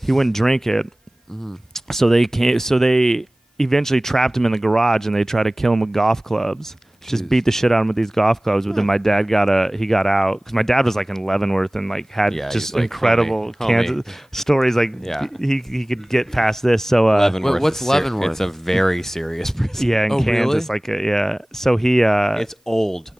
he wouldn't drink it. Mm-hmm. So they came, so they eventually trapped him in the garage, and they tried to kill him with golf clubs. Just beat the shit out of him with these golf clubs. But then my dad got a he got out because my dad was like in Leavenworth and like had Yeah, just he's like, incredible homie, Kansas stories. Like Yeah. he he could get past this. So uh, Leavenworth. what's is ser- Leavenworth? It's a very serious prison. yeah, in Oh, Kansas, really? like uh, yeah. So he uh, It's old.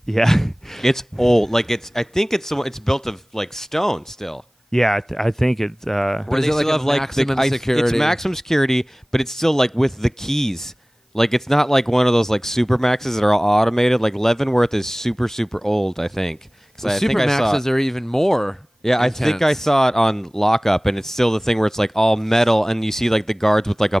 yeah. It's old. Like it's. I think it's the one- it's built of like stone still. Yeah, I, th- I think it's. Uh, But is they it like still a have like maximum the, I- security? It's maximum security, but it's still like with the keys. Like it's not like one of those like super maxes that are all automated. Like Leavenworth is super super old. I think. 'Cause I think I saw. Supermaxes are even more. Yeah, I think I saw it on lockup, and it's still the thing where it's like all metal, and you see like the guards with like a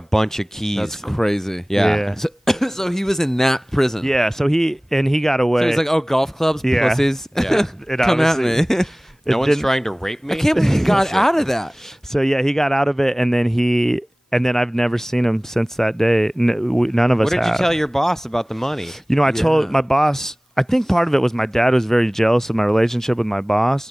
bunch of keys. That's crazy. yeah. Yeah. So, so he was in that prison. yeah, so he and he got away. So he's like, oh, golf clubs, Yeah. pussies. Yeah. It Come at obviously- me. it No one's didn't- trying to rape me. I can't believe he got out of that. So yeah, he got out of it, and then he and then I've never seen him since that day. N- we- none of us. What did you have. tell your boss about the money? You know, I Yeah. told my boss. I think part of it was my dad was very jealous of my relationship with my boss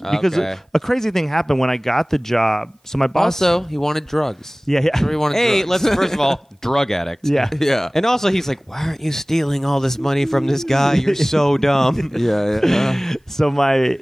because Okay. a, a crazy thing happened when I got the job. So my boss. Also, he wanted drugs. yeah, yeah, Sure he wanted Hey, drugs. let's first of all, drug addict. yeah. yeah. And also, he's like, "Why aren't you stealing all this money from this guy? You're so dumb." yeah, yeah. so my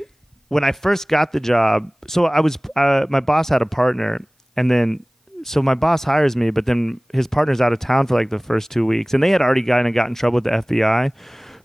when I first got the job, so I was uh, my boss had a partner, and then so my boss hires me, but then his partner's out of town for like the first two weeks, and they had already gotten and got in trouble with the FBI.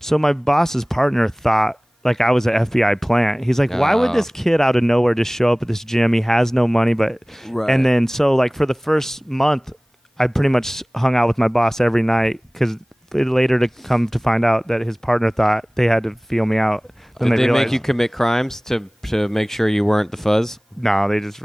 So my boss's partner thought like I was an FBI plant. He's like, why would Oh. this kid out of nowhere just show up at this gym? He has no money, but Right. and then so like for the first month, I pretty much hung out with my boss every night because later to come to find out that his partner thought they had to feel me out. Then Did they, realized- make you commit crimes to to make sure you weren't the fuzz? No, they just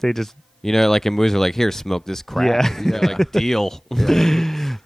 they just You know, like in movies, are like, "Here, smoke this crack." Yeah. You're like, "Deal."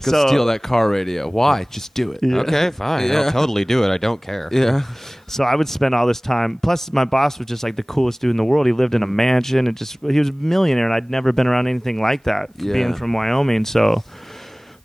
Go So- steal that car radio. Why? Just do it. Yeah. okay, fine. Yeah. I'll totally do it. I don't care. Yeah. so I would spend all this time. Plus, my boss was just like the coolest dude in the world. He lived in a mansion and just he was a millionaire, and I'd never been around anything like that. Yeah. Being from Wyoming, so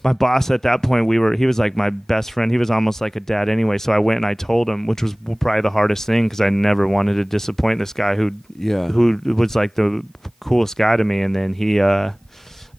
my boss at that point we were he was like my best friend. He was almost like a dad anyway. So I went and I told him, which was probably the hardest thing because I never wanted to disappoint this guy who Yeah. who was like the coolest guy to me. And then he, uh,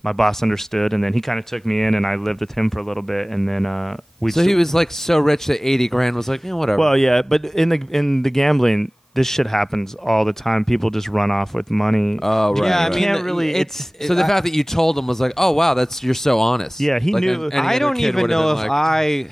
my boss understood, and then he kind of took me in, and I lived with him for a little bit, and then uh, we. So he was like so rich that eighty grand was like, yeah, whatever. Well, yeah, but in the in the gambling, this shit happens all the time. People just run off with money. oh right. yeah, I right. mean, can't really- It's, so the I- fact that you told him was like, oh wow, that's you're so honest. Yeah, he Like, knew- any I don't even know if like, I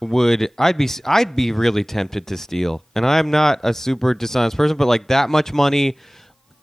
would. I'd be. I'd be really tempted to steal, and I'm not a super dishonest person, but like that much money.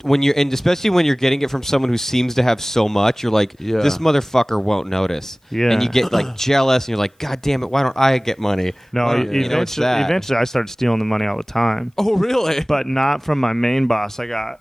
When you're, and especially when you're getting it from someone who seems to have so much, you're like, Yeah. this motherfucker won't notice. Yeah. And you get like jealous, and you're like, God damn it, why don't I get money? no, Why e- don't- you know, it's eventually, that. eventually, I started stealing the money all the time, Oh really? but not from my main boss. I got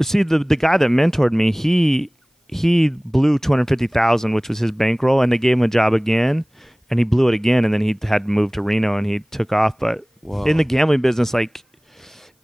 see the the guy that mentored me. He he blew two hundred fifty thousand, which was his bankroll, and they gave him a job again. and he blew it again, and then he had to move to Reno, and he took off. But Whoa. in the gambling business, like,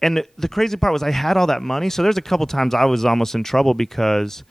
and the crazy part was I had all that money, so there's a couple times I was almost in trouble because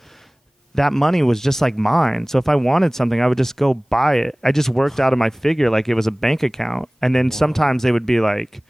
that money was just like mine. So if I wanted something, I would just go buy it. I just worked out of my figure like it was a bank account. And then sometimes they would be like,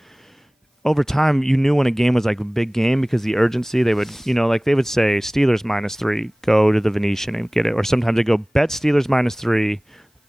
over time, you knew when a game was like a big game because the urgency. They would, you know, like they would say Steelers minus three, go to the Venetian and get it. Or sometimes they go bet Steelers minus three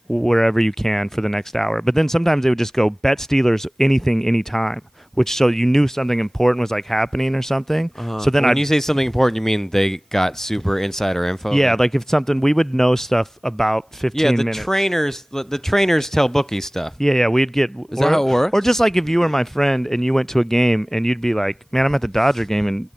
wherever you can for the next hour. But then sometimes they would just go bet Steelers anything, anytime. Which so you knew something important was like happening or something. So then when I you say something important, you mean they got super insider info? yeah, like if something we would know stuff about fifteen yeah. The minutes. trainers, the, trainers tell bookie stuff. yeah, yeah, we'd get. Is that how it works? Or just like if you were my friend and you went to a game and you'd be like, "Man, I'm at the Dodger game," and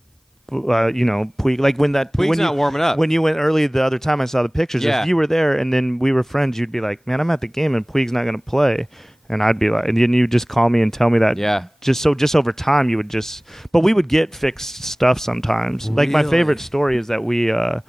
uh, you know, Puig, like when that Puig's when not you, warming up. When you went early the other time, I saw the pictures. Yeah. If you were there and then we were friends, you'd be like, "Man, I'm at the game and Puig's not going to play," and I'd be like, and then you just call me and tell me that. Yeah. Just so, just over time, you would just. But we would get fixed stuff sometimes. Like my favorite story is that we. uh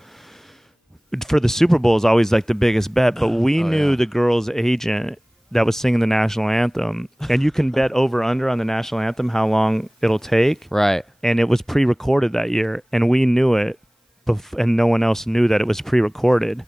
for the Super Bowl is always like the biggest bet, but we Oh, knew yeah. the girl's agent that was singing the national anthem, and you can bet over under on the national anthem how long it'll take, Right. and it was pre-recorded that year, and we knew it, bef- and no one else knew that it was pre-recorded.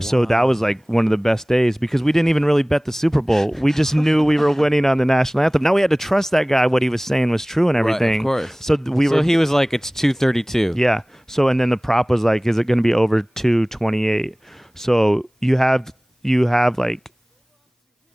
So that was like one of the best days because we didn't even really bet the Super Bowl. We just knew we were winning on the national anthem. Now we had to trust that guy; what he was saying was true and Right, of everything. course. So th- we so were he was like, it's two thirty two. yeah. So and then the prop was like, is it going to be over two twenty eight? So you have you have like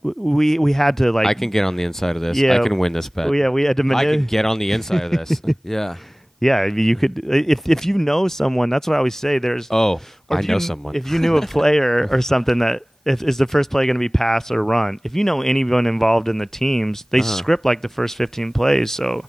w- we we had to like I can get on the inside of this. Yeah. I can win this bet. oh, yeah we had to I mani- can get on the inside of this. Yeah. Yeah you could if if you know someone that's what I always say there's oh, I know you- someone. if you knew a player or something that if is the first play going to be pass or run if you know anyone involved in the teams they Uh-huh. script like the first 15 plays so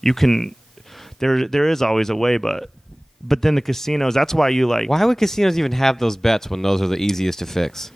you can there there is always a way but but then the casinos that's why you like Why would casinos even have those bets when those are the easiest to fix?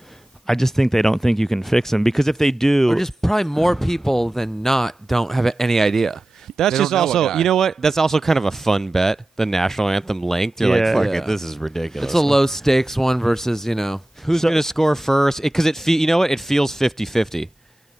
I just think they don't think you can fix them because if they do, Or just probably more people than not don't have any idea. That's just don't know a also, you know what? That's also kind of a fun bet. The national anthem length. You're Yeah. like, fuck Yeah. it, this is ridiculous. It's a low stakes one versus, you know. Who's So- going to score first? Because it, fe- you know what? It feels 50-50.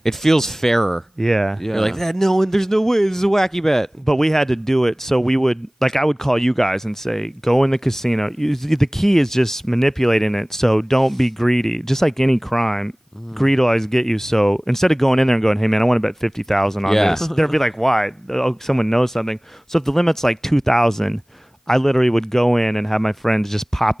It feels fairer. yeah. Yeah. You're like, that. no, and there's no way. This is a wacky bet. But we had to do it, so we would like I would call you guys and say, "Go in the casino." You, the key is just manipulating it, so don't be greedy. Just like any crime, Mm. greed will always get you. So instead of going in there and going, "Hey man, I want to bet fifty thousand on Yeah. this," they'll be like, "Why?" Oh, someone knows something. So if the limit's like two thousand, I literally would go in and have my friends just pop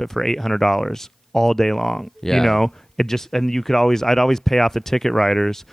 it for eight hundred dollars all day long. Yeah. You know, it just and you could always I'd always pay off the ticket writers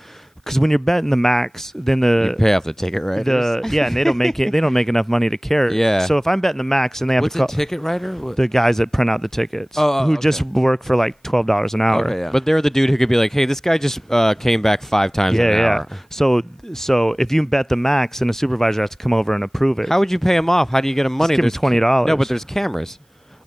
because when you're betting the max, then the You pay off the ticket, right? the yeah, and they don't make it. They don't make enough money to care. Yeah. So if I'm betting the max, and they have What's to a call ticket writer? What- the guys that print out the tickets, Oh, oh, who okay. just work for like twelve dollars an hour. Okay, yeah. But they're the dude who could be like, hey, this guy just uh, came back five times yeah, an yeah. hour. So so if you bet the max, then a supervisor has to come over and approve it. How would you pay him off? How do you get him money? Give There's- $20. No, but there's cameras.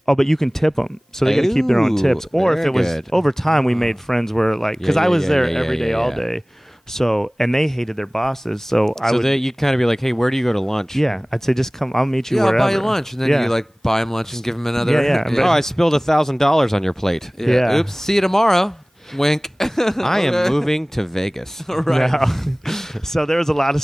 oh, but you can tip them, so they got to keep their own tips. Or if it was good. over time, we made friends where like because Yeah, I was yeah, there yeah, every yeah, day, yeah, all yeah. day. So and they hated their bosses. So I so would that you'd kind of be like, hey, where do you go to lunch? yeah, I'd say just come. I'll meet you yeah, I'll wherever. buy you lunch. And then Yeah. you like buy him lunch and give him another. Yeah, yeah, Oh, I spilled a thousand dollars on your plate. yeah. Yeah. Oops. See you tomorrow. Wink. I am moving to Vegas. right. No. so there was a lot of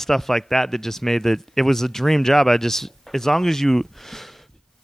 stuff like that that just made the it was a dream job. I just as long as you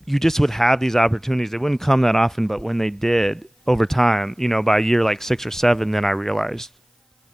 you just would have these opportunities. They wouldn't come that often, but when they did over time, you know, by year like six or seven, then I realized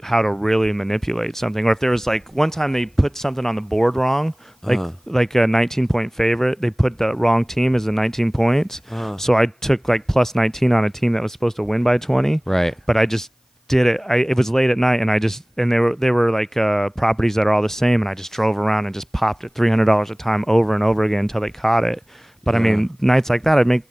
how to really manipulate something. Or if there was like one time they put something on the board wrong, like Uh-huh. like a 19 point favorite, they put the wrong team as the 19 points. Uh-huh. So I took like plus 19 on a team that was supposed to win by 20 Right. but I just did it. I, it was late at night, and I just and they were they were like uh, properties that are all the same, and I just drove around and just popped it three hundred dollars a time over and over again until they caught it. But I mean, nights like that, I'd make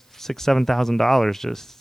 six seven thousand dollars just.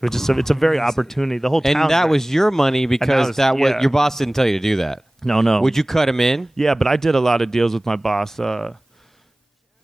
Was just a, it's a very opportunity. The whole And town that was your money because was- that was yeah. your boss didn't tell you to do that. no no. Would you cut him in? Yeah, but I did a lot of deals with my boss. Uh,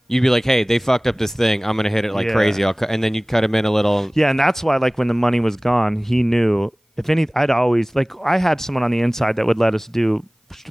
You'd be like, "Hey, they fucked up this thing. I'm gonna hit it like Yeah. crazy." I'll cut, and then you'd cut him in a little. Yeah, and that's why like when the money was gone, he knew if any I'd always like I had someone on the inside that would let us do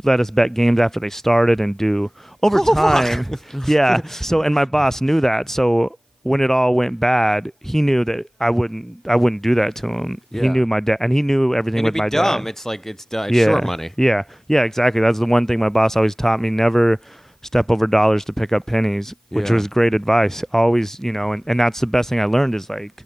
let us bet games after they started and do over time. yeah. So and my boss knew that. So when it all went bad, he knew that I wouldn't I wouldn't do that to him. He knew my dad, and he knew everything And with it'd my be dumb. dad. It's like it's, done. it's yeah, short money. Yeah, yeah, exactly. That's the one thing my boss always taught me: never step over dollars to pick up pennies, which Yeah. was great advice. Always, you know, and, and that's the best thing I learned is like,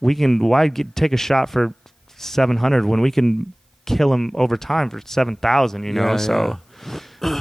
we can why get, take a shot for seven hundred when we can kill him over time for seven thousand, you know? Yeah, so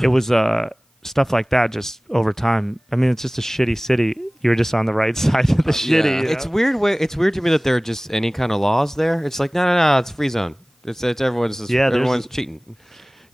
it was uh stuff like that just over time. I mean, it's just a shitty city. You're just on the right side of the uh, shitty. Yeah. you know? It's weird. Way, it's weird to me that there are just any kind of laws there. It's like no, no, no. It's free zone. It's, it's everyone's. Yeah, everyone's cheating.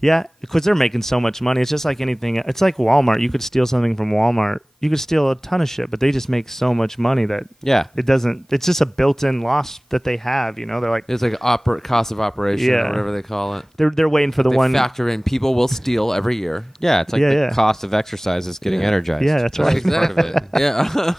Yeah, because they're making so much money. It's just like anything. It's like Walmart. You could steal something from Walmart. You could steal a ton of shit, but they just make so much money that Yeah. it doesn't. It's just a built-in loss that they have. You know, they're like It's like oper- cost of operation Yeah. or whatever they call it. they're they're waiting for the they one. factor in people will steal every year. Yeah, it's like Yeah, the yeah. cost of exercise is getting Yeah. energized. Yeah, that's right. part of it. yeah,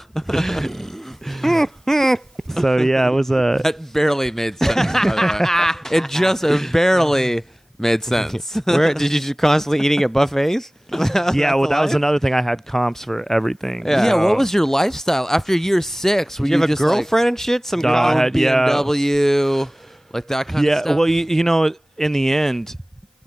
so yeah, it was a. that barely made sense. by the way. It just barely made sense. Where did you just constantly eating at buffets? yeah, well, that was another thing. I had comps for everything. Yeah. Yeah, what was your lifestyle after year six? Were Did you have a just girlfriend and shit? Some Dog Like, had- yeah. BMW, like that kind yeah, of stuff? Yeah, well, you, you know, in the end,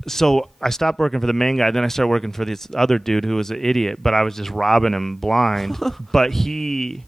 so I stopped working for the main guy. Then I started working for this other dude who was an idiot, but I was just robbing him blind. but he,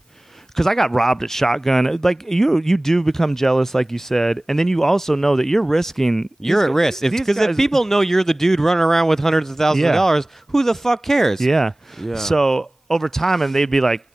because I got robbed at shotgun. Like you, you do become jealous, like you said, and then you also know that you're risking. You're these at risk because if guys- people know you're the dude running around with hundreds of thousands Yeah. of dollars, who the fuck cares? yeah. Yeah. So over time, and they'd be like.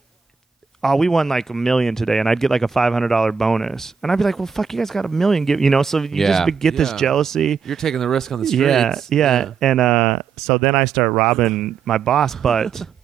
Oh, we won like a million today, and I'd get like a five hundred dollar bonus, and I'd be like, "Well, fuck, you guys got a million, give you know." So you Yeah. just be- get this jealousy, You're taking the risk on the Yeah, streets. yeah, And uh, so then I start robbing my boss, but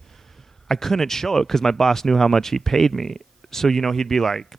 I couldn't show it because my boss knew how much he paid me. So you know, he'd be like,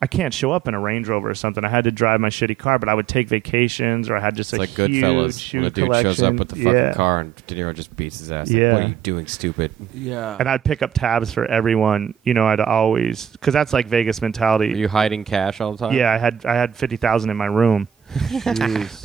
"I can't show up in a Range Rover or something. I had to drive my shitty car, but I would take vacations, or I had just It's a like huge Goodfellas shoe when a dude collection. shows up with the fucking yeah. car and De Niro just beats his ass. Like, Yeah. what are you doing, stupid? yeah. And I'd pick up tabs for everyone. You know, I'd always because that's like Vegas Are mentality. you hiding cash all the time? Yeah, I had I had fifty thousand in my room.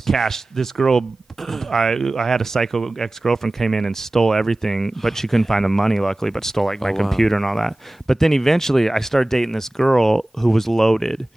Cash. This girl, I I had a psycho ex girlfriend came in and stole everything, but she couldn't find the money. Luckily, but stole like my Oh, wow. computer and all that. But then eventually, I started dating this girl who was loaded,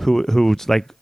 who who's like s-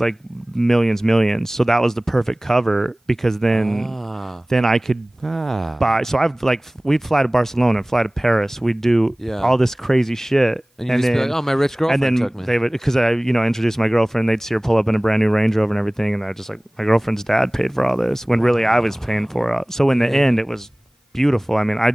like millions, millions. So that was the perfect cover because then Ah. then I could Ah. buy. So I've like we'd fly to Barcelona, fly to Paris. We'd do Yeah. all this crazy shit, And just be like, oh, my rich girlfriend and then took me. they would because I you know introduced my girlfriend. They'd see her pull up in a brand new Range Rover and everything, and I just like my girlfriend's dad paid for all this when really I was paying for it. So in the end, it was beautiful. I mean, I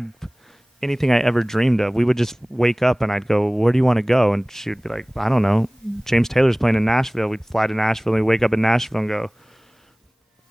anything I ever dreamed of. We would just wake up and I'd go, "Where do you want to go?" And she would be like, "I don't know. James Taylor's playing in Nashville." We'd fly to Nashville and we'd wake up in Nashville and go.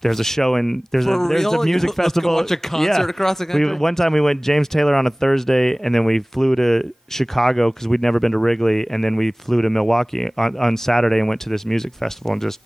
There's a show in there's For a there's real? a music Let's go festival. watch a concert across the We, one time we went James Taylor on a Thursday, and then we flew to Chicago because we'd never been to Wrigley, and then we flew to Milwaukee on, on Saturday and went to this music festival and just.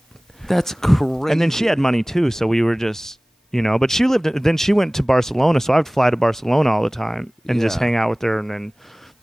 That's crazy. And then she had money too, so we were just you know. But she lived. Then she went to Barcelona, so I would fly to Barcelona all the time and just hang out with her, and then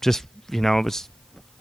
just you know it was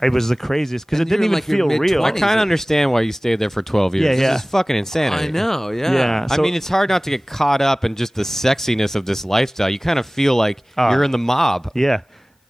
it was the craziest because it didn't even like feel real. I kind of understand why you stayed there for 12 years. Yeah, yeah. This is fucking insanity. I know. Yeah. Yeah. I mean, it's hard not to get caught up in just the sexiness of this lifestyle. You kind of feel like Ah. you're in the mob. Yeah,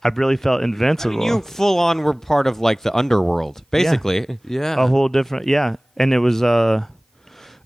I really felt I invincible. mean, you full on were part of like the underworld, basically. Yeah. a whole different yeah and it was uh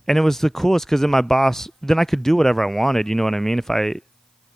and it was the coolest because then my boss then i could do whatever i wanted you know what i mean if i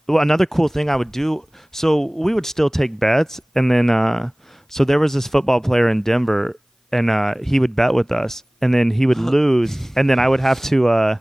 well, another cool thing i would do so we would still take bets and then uh so there was this football player in denver and uh he would bet with us and then he would lose and then i would have to uh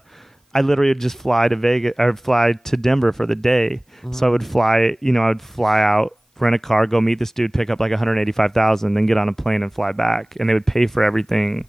I literally would just fly to Vegas or fly to Denver for the day. So I would fly, you know, I would fly out, rent a car, go meet this dude, pick up like 185,000, then get on a plane and fly back. And they would pay for everything.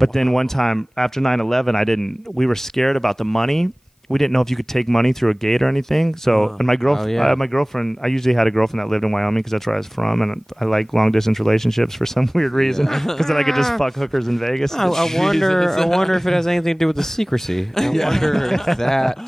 But then one time after 9/11, I didn't we were scared about the money. We didn't know if you could take money through a gate or anything. So, Oh. and my girl, Oh, yeah. uh, my girlfriend, I usually had a girlfriend that lived in Wyoming because that's where I was from, and I like long distance relationships for some weird reason because then I could just fuck hookers in Vegas. I, I wonder. I wonder if it has anything to do with the secrecy. I Yeah. wonder if that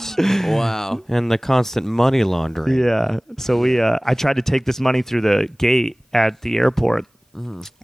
Wow. and the constant money laundering. Yeah. So we, uh, I tried to take this money through the gate at the airport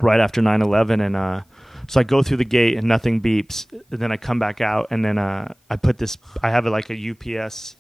right after 9-11 and uh, so I go through the gate and nothing beeps. And then I come back out and then uh, I put this. I have like a UPS,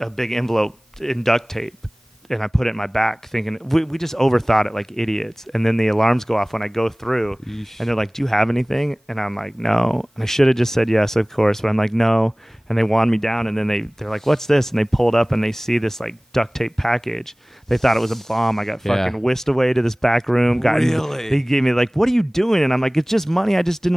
a big envelope in duct tape, and I put it in my back, thinking we, we just overthought it like idiots. And then the alarms go off when I go through, and they're like, "Do you have anything?" And I'm like, "No." And I should have just said yes, of course, but I'm like, "No." And they wand me down, and then they they're like, "What's this?" And they pulled up, and they see this like duct tape package. They thought it was a bomb. I got Yeah. fucking whisked away to this back room. Got Really? They gave me like, "What are you doing?" And I'm like, "It's just money. I just didn't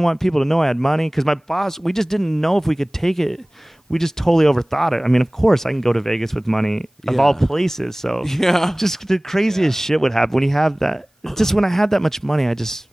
want people to know I had money because my boss. We just didn't know if we could take it. We just totally overthought it. I mean, of course, I can go to Vegas with money of Yeah. all places. So Yeah. just the craziest shit would happen when you have that. Just when I had that much money, I just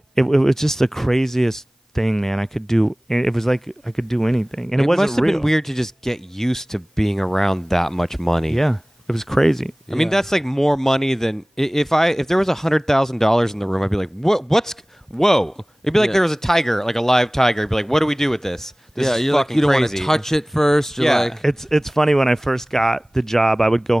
it, it was just the craziest thing, man. I could do. It was like I could do anything, and it, wasn't must have real. been weird to just get used to being around that much money. Yeah, it was crazy. I mean, that's like more money than i- if I if there was a hundred thousand dollars in the room, I'd be like, what? What's whoa? It'd be like Yeah. there was a tiger, like a live tiger. I'd be like, what do we do with this? This yeah, is you're like, fucking you don't want crazy. to touch it first. You're Yeah. like, It's it's funny when I first got the job, I would go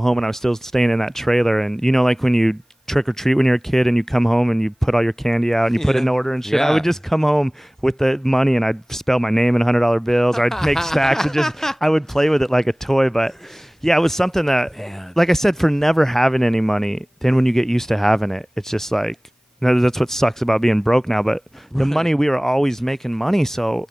home and I was still staying in that trailer, and you know, like when you trick or treat when you're a kid and you come home and you put all your candy out and you put it in Yeah. order and shit. Yeah. I would just come home with the money and I'd spell my name in hundred dollar bills or I'd make stacks and just I would play with it like a toy. But yeah, it was something that, Man. like I said, for never having any money, then when you get used to having it, it's just like that's what sucks about being broke now. But the Right. money we were always making money, so.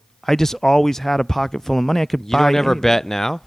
I just always had a pocket full of money. I could You buy. don't ever anything. bet now.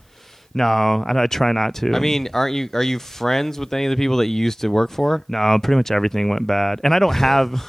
No, I, I try not to. I mean, aren't you? Are you friends with any of the people that you used to work for? no, pretty much everything went bad, and I don't have,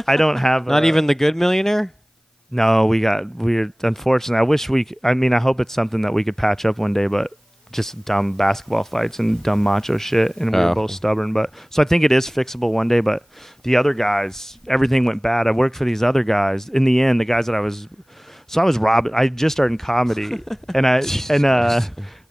I don't have. Not uh, even the good millionaire. No, we got weird. Unfortunately, I wish we. I mean, I hope it's something that we could patch up one day, but just dumb basketball fights and dumb macho shit, and we Oh. were both stubborn. But so I think it is fixable one day. But the other guys, everything went bad. I worked for these other guys. In the end, the guys that I was. So I was robbed. I just started in comedy, and I and uh,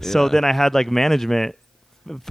so then I had like management,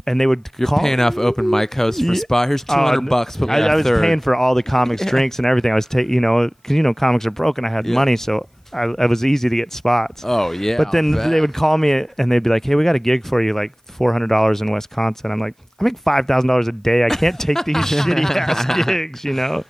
and they would you're call paying off open mic hosts for Yeah. spot. Here's two hundred n- bucks. Put me I, I was third. paying for all the comics drinks and everything. I was taking, you know, because you know comics are broken. I had Yeah. money, so I, I was easy to get spots. Oh yeah. but then I'll bet. they would call me and they'd be like, "Hey, we got a gig for you, like four hundred dollars in Wisconsin." I'm like, "I make five thousand dollars a day. I can't take these shitty ass gigs, you know."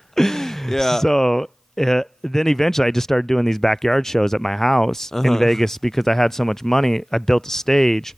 Yeah. So uh, then eventually, I just started doing these backyard shows at my house Uh-huh. in Vegas because I had so much money. I built a stage,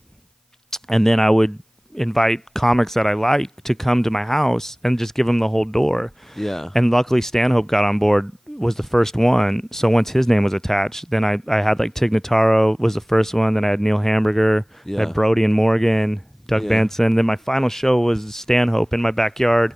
and then I would invite comics that I like to come to my house and just give them the whole door. yeah. And luckily, Stanhope got on board. Was the first one. So once his name was attached, then I, I had like Tig Notaro was the first one. Then I had Neil Hamburger, Yeah. had Brody and Morgan, Doug Yeah. Benson. Then my final show was Stanhope in my backyard.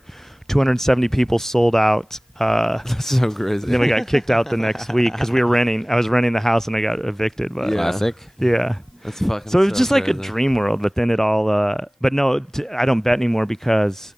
270 people sold out. Uh, That's so crazy. then we got kicked out the next week because we were renting. I was renting the house and I got evicted. But Yeah. yeah, That's fucking. so it was just like a dream world. But then it all. Uh, but no, t- I don't bet anymore because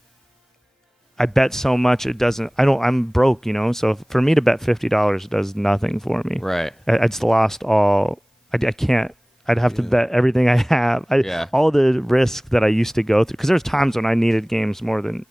I bet so much it doesn't. I don't. I'm broke, you know. So for me to bet fifty dollars does nothing for me. Right. I, I just lost all. I, I can't. I'd have to Yeah. bet everything I have. I, Yeah. All the risk that I used to go through. Because there's times when I needed games more than,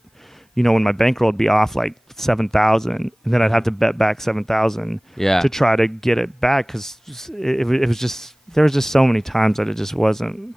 you know, when my bankroll would be off like seven thousand, and then I'd have to bet back seven thousand Yeah. to try to get it back because it, it, it was just there was just so many times that it just wasn't.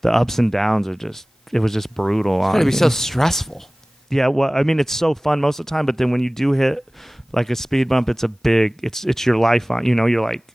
The ups and downs are just. It was just brutal. It's on gonna be so stressful. Yeah, well, I mean, it's so fun most of the time, but then when you do hit like a speed bump, it's a big, it's it's your life on. You know, you're like,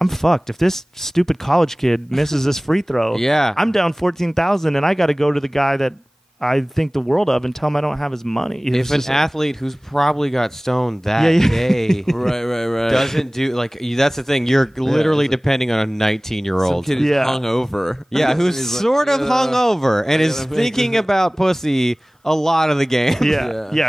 I'm fucked. If this stupid college kid misses this free throw, Yeah. I'm down fourteen thousand, and I got to go to the guy that I think the world of and tell him I don't have his money. It If an like- athlete who's probably got stoned that Yeah, yeah. day right, right, right. doesn't do like you- that's the thing. You're literally it's like- depending on a 19 year old. kid who's Yeah. hungover. Yeah, who's He's like, sort of "Yeah." hungover and is thinking about pussy a lot of the game. yeah, yeah.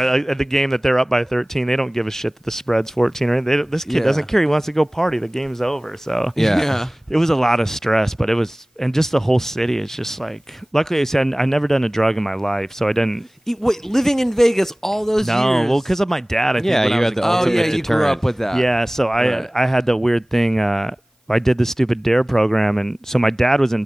uh, At the game that they're up by 13, they don't give a shit that the spread's 14. Or anything. They, this kid Yeah. doesn't care. He wants to go party. The game's over. So Yeah. yeah. it was a lot of stress, but it was, and just the whole city. It's just like, luckily, I said I never done a drug in my life, so I didn't. Wait, living in Vegas all those No, years. well, because of my dad. I think Yeah, when I you was had a the kid. oh ultimate yeah, you grew up with that. Yeah, so I Right. I had that weird thing. Uh, I did the stupid Dare program, and so my dad was in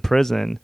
prison,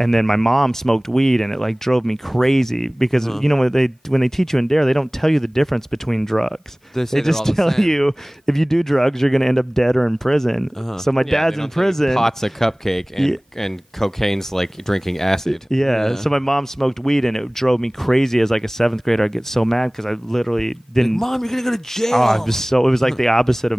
and then my mom smoked weed, and it like drove me crazy because Huh. you know when they when they teach you in Dare, they don't tell you the difference between drugs. They say they're just all the tell same. you if you do drugs, you're going to end up dead or in prison. Uh-huh. So my Yeah, dad's in don't tell you prison. Pot's a cupcake and Yeah. and cocaine's like drinking acid. Yeah. Yeah. So my mom smoked weed, and it drove me crazy. As like a seventh grader, I'd get so mad because I literally didn't. Mom, you're gonna go to jail. Oh, it was so. It was like the opposite of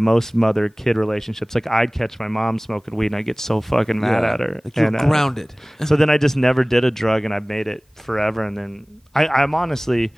most mother kid relationships. Like I'd catch my mom smoking weed, and I would get so fucking mad Yeah. at her. Like, you're and, uh, grounded. so then I just never did a drug, and I made it forever. And then I, I'm honestly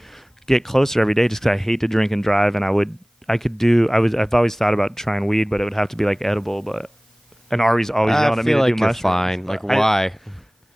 get closer every day just because I hate to drink and drive, and I would I could do I was I've always thought about trying weed, but it would have to be like edible. But and Ari's always I yelling at me feel to like do you're mushrooms. fine. Like I- why?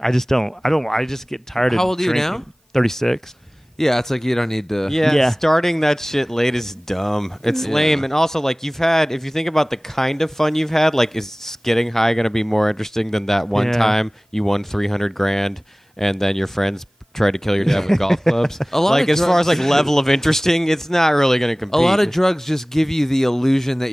I just don't. I don't. I just get tired of. It. How old are you drinking. now? Thirty six. Yeah, it's like you don't need to. Yeah, Yeah. starting that shit late is dumb. It's Yeah. lame, and also like you've had. If you think about the kind of fun you've had, like is getting high going to be more interesting than that one Yeah. time you won three hundred grand, and then your friends tried to kill your dad with golf clubs? A lot like of as far as drugs- like level of interesting, it's not really going to compete. A lot of drugs just give you the illusion that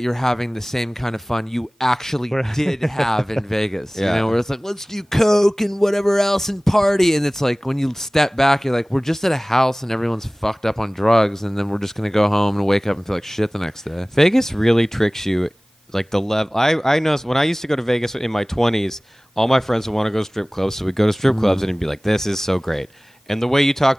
you're having the same kind of fun you actually Where- did have in Vegas. Yeah. You know, where it's like, let's do coke and whatever else and party. And it's like when you step back, you're like, we're just at a house and everyone's fucked up on drugs. And then we're just going to go home and wake up and feel like shit the next day. Vegas really tricks you. Like the level, I I noticed when I used to go to Vegas in my twenties, all my friends would want to go to strip clubs, so we'd go to strip mm-hmm. clubs and it'd be like, "This is so great." And the way you talk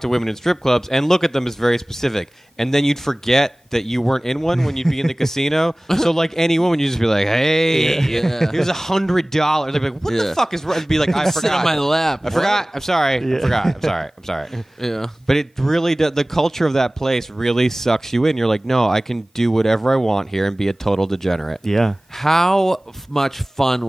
to women in strip clubs and look at them is very specific. And then you'd forget that you weren't in one when you'd be in the casino. So like any woman, you'd just be like, "Hey, Yeah. here's a hundred dollars." They'd be like, "What Yeah. the fuck is?" wrong?" I'd be like, "I Sit forgot." on my lap. I forgot. I'm sorry. I forgot. I'm sorry. I'm sorry. Yeah. But it really does. The culture of that place really sucks you in. You're like, no, I can do whatever I want here and be a total degenerate. Yeah. How f- much fun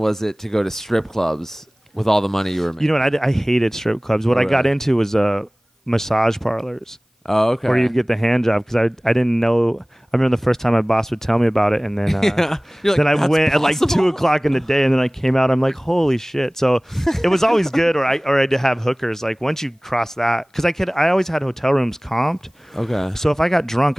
was it to go to strip clubs with all the money you were making? You know what? I, I hated strip clubs. What I got Right. into was uh, massage parlors. oh, okay. where you'd get the hand job because I I didn't know. I remember the first time my boss would tell me about it, and then uh, Yeah. You're like, then I "That's went at like two o'clock in the day, and then I came out. I'm like, holy shit! So it was always good, or I or I to have hookers. Like once you cross that, because I could I always had hotel rooms comped. Okay. So if I got drunk,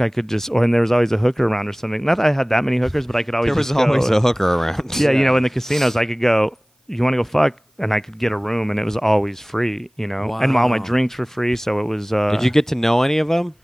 I could just or and there was always a hooker around or something. Not that I had that many hookers, but I could always There was just go- always a hooker around. yeah, you know, in the casinos, I could go. You want to go fuck, and I could get a room, and it was always free. You know, and all my drinks were free, so it was. Uh, Did you get to know any of them?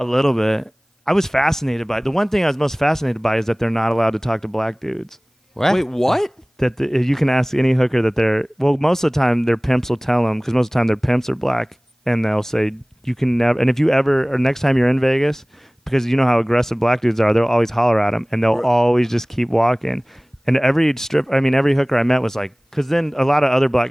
a little bit. I was fascinated by it. The one thing I was most fascinated by is that they're not allowed to talk to black dudes. What? Wait, what? That the, you can ask any hooker that they're well. Most of the time, their pimps will tell them because most of the time their pimps are black, and they'll say you can never. And if you ever or next time you're in Vegas, because you know how aggressive black dudes are, they'll always holler at them, and they'll Right. always just keep walking. And every strip, I mean, every hooker I met was like, because then a lot of other black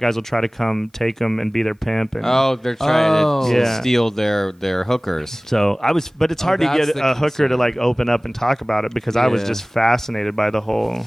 guys will try to come take them and be their pimp. And Oh, they're trying Oh. to Yeah. steal their their hookers. So I was, but it's Oh, hard to get the a hooker to like open up and talk about it because I was just fascinated by the whole,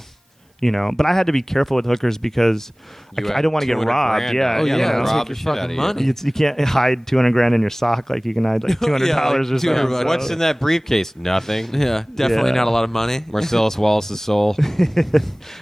you know. But I had to be careful with hookers because I, You c- I had don't want to get robbed. grand Yeah, out. Oh, you yeah, know? rob take your fucking money. You, you can't hide two hundred grand in your sock like you can hide like two hundred Yeah, dollars like or something. 200 So- What's in that briefcase? Nothing. Yeah, definitely Yeah. not a lot of money. Marcellus Wallace's soul.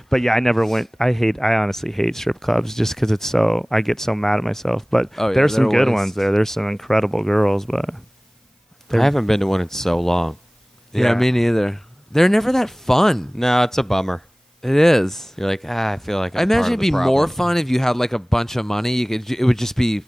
But yeah, I never went. I hate. I honestly hate strip clubs just because it's so. I get so mad at myself. But Oh, yeah, there's some they're good always- ones there. There's some incredible girls, but I haven't been to one in so long. Yeah, Yeah. me neither. They're never that fun. No, it's a bummer. It is. You're like, ah, I feel like I'm I part imagine of it'd the be more problem. fun if you had like a bunch of money. You could. It would just be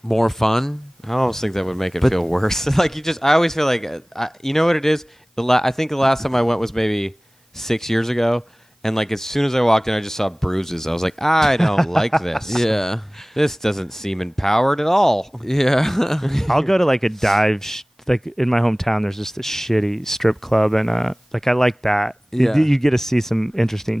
more fun. I almost think that would make it But- feel worse. like you just, I always feel like, uh, I, you know what it is. The la- I think the last time I went was maybe six years ago, and like as soon as I walked in, I just saw bruises. I was like, I don't like this. Yeah. this doesn't seem empowered at all. Yeah. I'll go to like a dive. Sh- like in my hometown, there's just a shitty strip club, and uh, like I like that. You- Yeah. you, get to see some interesting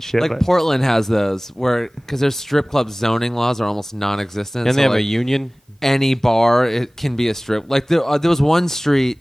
shit. like but- Portland has those where because their strip club zoning laws are almost non-existent. And so, they have a union. any bar it can be a strip. Like there, uh, there was one street,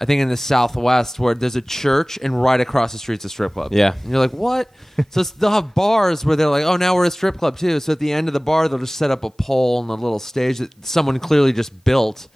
I think in the Southwest, where there's a church and right across the street's a strip club. Yeah. and you're like, what? so they'll have bars where they're like, oh, now we're a strip club too. So at the end of the bar, they'll just set up a pole and a little stage that someone clearly just built,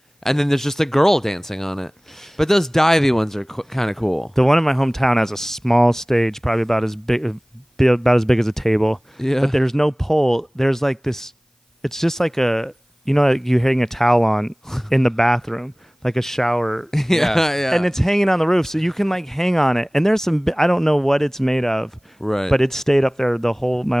and then there's just a girl dancing on it. But those divey ones are co- kind of cool. The one in my hometown has a small stage, probably about as big, about as big as a table. Yeah. But there's no pole. There's like this. It's just like a you know like you hang a towel on in the bathroom, like a shower, yeah, yeah. and it's hanging on the roof, so you can like hang on it. And there's some bi- I don't know what it's made of, right. but it stayed up there the whole my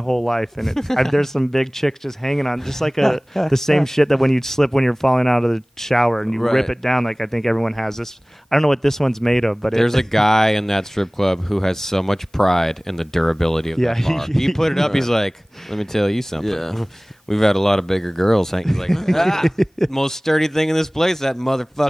whole life, and it, I, there's some big chicks just hanging on, just like a the same shit that when you slip when you're falling out of the shower and you Right. rip it down. Like I think everyone has this. I don't know what this one's made of, but There's it, a guy in that strip club who has so much pride in the durability of Yeah, that bar. He put it up. He's like, "Let me tell you something. Yeah. We've had a lot of bigger girls hang." He's like, ah, "Most sturdy thing in this place, that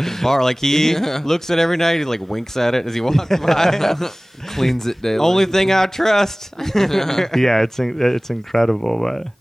motherfucking bar." Like he Yeah. looks at every night. He like winks at it as he walks by. cleans it daily. Only thing I trust. yeah, it's in- it's incredible. But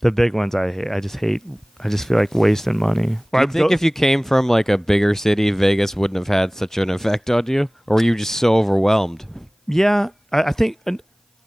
the big ones I hate. I just hate. I just feel like wasting money. Do you think if you came from like a bigger city, Vegas wouldn't have had such an effect on you, or were you just so overwhelmed? Yeah, I, I think.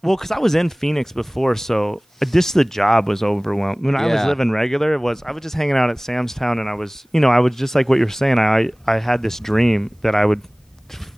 Well, because I was in Phoenix before, so uh, just the job was overwhelmed. When I was Yeah. living regular, it was I was just hanging out at Sam's Town, and I was, you know, I was just like what you're saying. I I had this dream that I would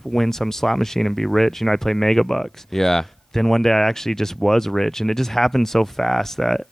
win some slot machine and be rich. You know, I'd play Megabucks. Yeah, Then one day I actually just was rich, and it just happened so fast that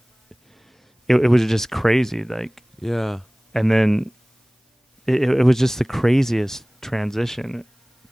it, it was just crazy. Like Yeah. and then it, it was just the craziest transition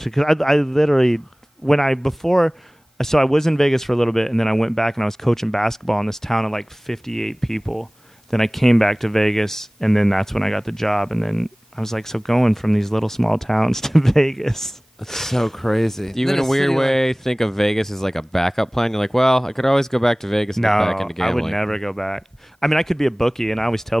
because I, I literally when I before so I was in Vegas for a little bit and then I went back and I was coaching basketball in this town of like 58 people then I came back to Vegas and then that's when I got the job and then I was like so going from these little small towns to Vegas That's so crazy. do you Then in a a weird city like- way think of Vegas as like a backup plan? You're like, well, I could always go back to Vegas and no get back into I gambling. would never go back I mean I could be a bookie and I always tell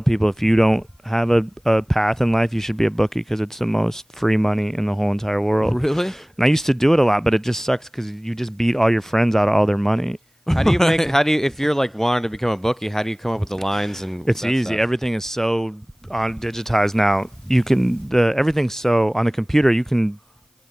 people if you don't have a, a path in life you should be a bookie because it's the most free money in the whole entire world Really? And I used to do it a lot, but it just sucks because you just beat all your friends out of all their money. How do you make? How do you if you're like wanting to become a bookie? How do you come up with the lines and? It's easy. stuff? Everything is so on digitized now. You can the everything's so on the computer. You can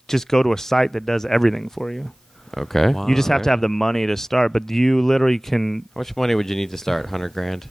just go to a site that does everything for you. Okay. Wow. you just have to have the money to start, but you literally can. How much money would you need to start? Hundred grand.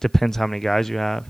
Depends how many guys you have.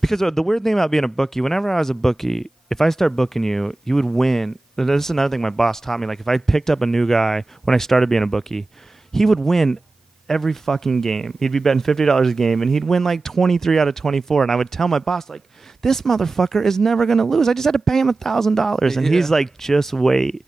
Because uh, the weird thing about being a bookie, whenever I was a bookie, if I start booking you, you would win. This is another thing my boss taught me. Like if I picked up a new guy when I started being a bookie, he would win every fucking game. He'd be betting fifty dollars a game, and he'd win like twenty three out of twenty four. And I would tell my boss like, "This motherfucker is never gonna lose. I just had to pay him a thousand dollars." And he's like, "Just wait."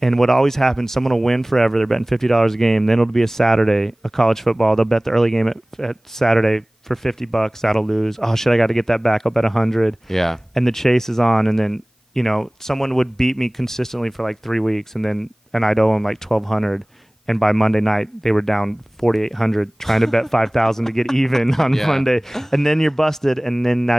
And what always happens, someone will win forever. They're betting fifty dollars a game. Then it'll be a Saturday, a college football. They'll bet the early game at, at Saturday for fifty bucks. That'll lose. Oh shit! I got to get that back. I'll bet a hundred. Yeah. And the chase is on. And then you know someone would beat me consistently for like three weeks, and then and I'd owe them like twelve hundred. And by Monday night, they were down forty eight hundred, trying to bet five thousand to get even on Yeah. Monday. And then you're busted. And then now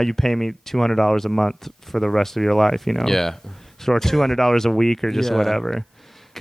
you pay me two hundred dollars a month for the rest of your life. You know. Yeah. So or two hundred dollars a week or just Yeah. whatever.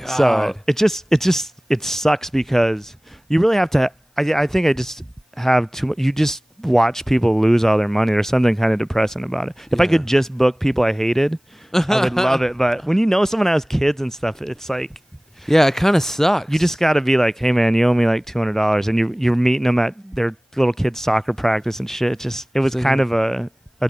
So it just it just it sucks because you really have to. I I think I just have too much. You just watch people lose all their money. There's something kind of depressing about it. If I could just book people I hated, I would love it. But when you know someone has kids and stuff, it's like Yeah, it kind of sucks. you just got to be like, hey man, you owe me like two hundred dollars, and you you're meeting them at their little kids soccer practice and shit. It just it was So kind of a a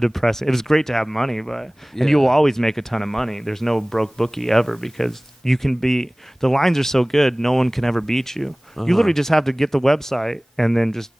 depressing. It was great to have money, but Yeah. and you will always make a ton of money. There's no broke bookie ever because you can be the lines are so good, no one can ever beat you. Uh-huh. You literally just have to get the website and then just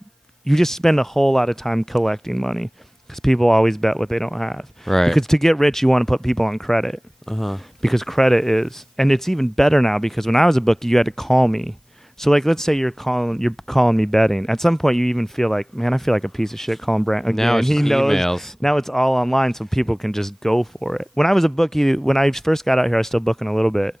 you just spend a whole lot of time collecting money because people always bet what they don't have. Right. Because to get rich, you want to put people on credit Uh-huh. because credit is and it's even better now because when I was a bookie you had to call me. So like let's say you're calling you're calling me betting. At some point you even feel like, man, I feel like a piece of shit calling again. Now it's he knows emails. now it's all online so people can just go for it. When I was a bookie when I first got out here I was still booking a little bit.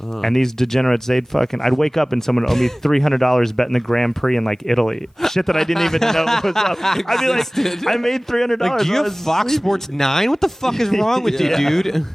Uh-huh. And these degenerates, they'd fucking. I'd wake up and someone would owe me three hundred dollars betting the Grand Prix in like Italy. Shit that I didn't even know was up. I'd be like, I made three hundred Like, dollars. do you have Fox Sports Nine? What the fuck is wrong with Yeah. you, dude?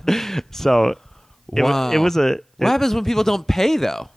So it, Wow. it was a. what happens when people don't pay though?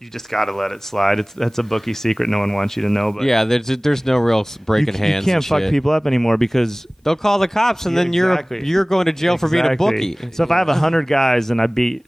you just got to let it slide. It's that's a bookie secret no one wants you to know. But yeah, there's there's no real you, breaking c- hands. you can't fuck shit. people up anymore because They'll call the cops, and Yeah, then you're exactly. you're going to jail for being a bookie. So if I have a hundred guys and I beat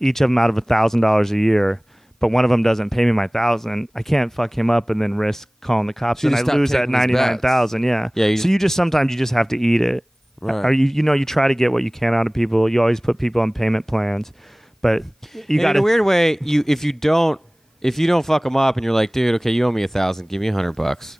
each of them out of a thousand dollars a year, but one of them doesn't pay me my thousand, I can't fuck him up and then risk calling the cops, So and I lose that ninety nine thousand. Yeah. Yeah, you so you just sometimes you just have to eat it. Right. Or you you know you try to get what you can out of people. You always put people on payment plans, but you got in a weird way, you if you don't if you don't fuck them up, and you're like, dude, okay, you owe me a thousand, give me a hundred bucks.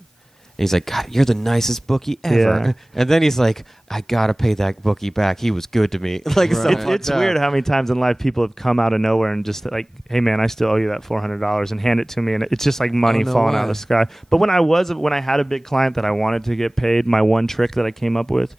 And he's like, God, you're the nicest bookie ever. Yeah. And then he's like, I gotta pay that bookie back. He was good to me. like, so Right. It's, fucked it's up. weird how many times in life people have come out of nowhere and just like, "Hey man, I still owe you that four hundred dollars," and hand it to me, and it's just like money Oh, no falling out way. of the sky. But when I was when I had a big client that I wanted to get paid, my one trick that I came up with,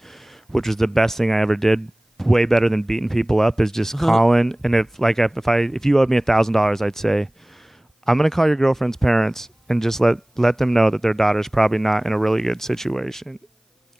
which was the best thing I ever did, way better than beating people up, is just Uh-huh. calling. And if like if if I if you owed me a thousand dollars, I'd say, "I'm gonna call your girlfriend's parents." And just let let them know that their daughter's probably not in a really good situation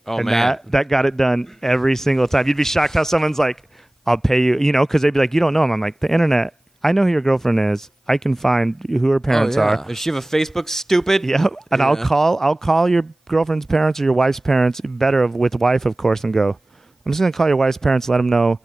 Oh and man. that that got it done every single time. You'd be shocked how someone's like, "I'll pay you," you know, because they'd be like, "You don't know him." I'm like, "The internet I know who your girlfriend is. I can find who her oh, parents yeah. are. Does she have a Facebook? Stupid. Yep. And I'll call I'll call your girlfriend's parents or your wife's parents, better of- with wife of course, and go. I'm just gonna call your wife's parents, let them know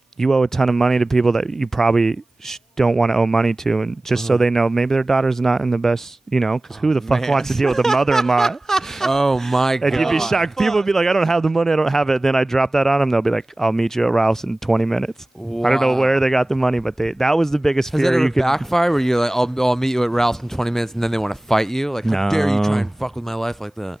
you owe a ton of money to people that you probably sh- don't want to owe money to, and just Uh-huh. so they know, maybe their daughter's not in the best, you know, because who the fuck man. wants to deal with a mother-in-law? Oh my god! and you'd be shocked. People would be like, "I don't have the money. I don't have it." Then I drop that on them. They'll be like, "I'll meet you at Ralph's in 20 minutes." I don't know where they got the money, but they that was the biggest Has fear that ever you could. backfire where you're like, I'll, I'll meet you at Ralph's in 20 minutes and then they want to fight you? Like, how No. dare you try and fuck with my life like that?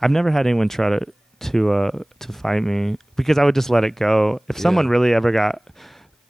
I've never had anyone try to to uh, to fight me because I would just let it go. If someone really ever got,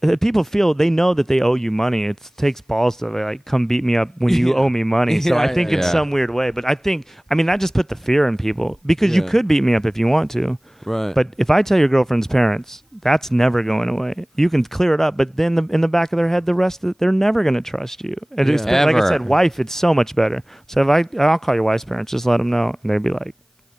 uh, people feel they know that they owe you money. It takes balls to like come beat me up when you Yeah. owe me money. So I think yeah, in yeah. some weird way, but I think I mean that just put the fear in people because you could beat me up if you want to. Right. But if I tell your girlfriend's parents, that's never going away. You can clear it up, but then the, in the back of their head, the rest of, they're never going to trust you. And Yeah. like I said, wife, it's so much better. So if I, I'll call your wife's parents, just let them know, and they'd be like,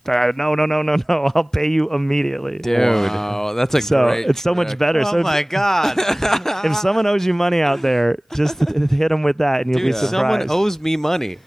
Uh, "No, no, no, no, no, I'll pay you immediately." Dude. Wow, that's a So great. it's so much trick. better. so Oh if- my god, if someone owes you money out there, just hit them with that, and you'll dude! be surprised. If someone owes me money.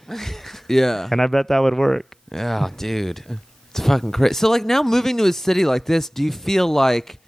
Yeah. and I bet that would work. Oh, dude. It's fucking crazy. So, like, now moving to a city like this, do you feel like,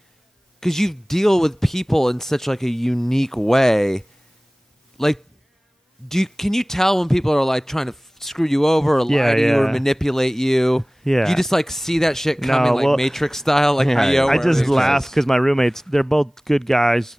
because you deal with people in such like a unique way, like, do you, can you tell when people are like trying to f- screw you over or lie Yeah, to you or manipulate you? Yeah. You just like see that shit No, coming like well- Matrix style, like Yeah. Neo. I where just it's laugh because my roommates, they're both good guys,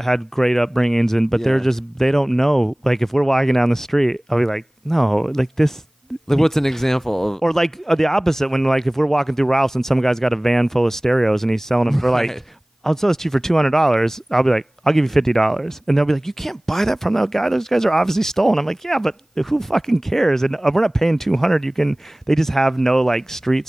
had great upbringings, and but they're Yeah. just they don't know. Like if we're walking down the street, I'll be like, no, like this, Like, what's an example? Of, or like uh, the opposite when like if we're walking through Ralph's and some guy's got a van full of stereos and he's selling them for like. Right. I'll sell this to you for two hundred dollars. I'll be like, I'll give you fifty dollars, and they'll be like, you can't buy that from that guy. Those guys are obviously stolen. I'm like, yeah, but who fucking cares? And uh, we're not paying two hundred. You can. They just have no like street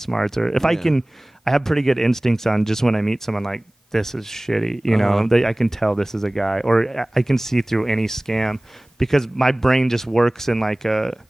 smarts. Or if I can, I have pretty good instincts on just when I meet someone like this is shitty. You Uh-huh. know, they, I can tell this is a guy, or I- I can see through any scam because my brain just works in like a.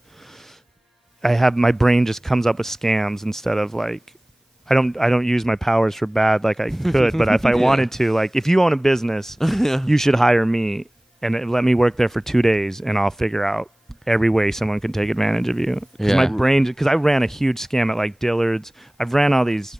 I have my brain just comes up with scams instead of like I don't I don't use my powers for bad like I could, but if I Yeah. wanted to, like if you own a business, you should hire me and let me work there for two days, and I'll figure out every way someone can take advantage of you. 'Cause Yeah. my brain, because I ran a huge scam at like Dillard's. I've ran all these.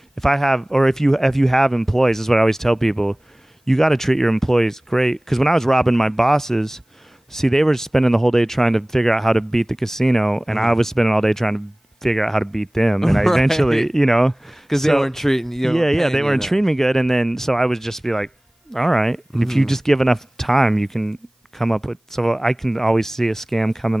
If I have, or if you if you have employees, this is what I always tell people. You got to treat your employees great. Because when I was robbing my bosses, see, they were spending the whole day trying to figure out how to beat the casino, and mm-hmm. I was spending all day trying to figure out how to beat them. And I Right. eventually, you know, because they weren't treating you. yeah, yeah, they weren't treating me good, and then so I would just be like, all right. And If you Mhm. just give enough time, you can come up with. So I can always see a scam coming.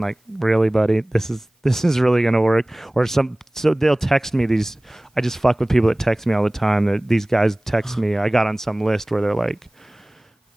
Like, really, buddy, this is this is really gonna work. Or some. So they'll text me these. I just fuck with people that text me all the time. That these guys text me. I got on some list where they're like.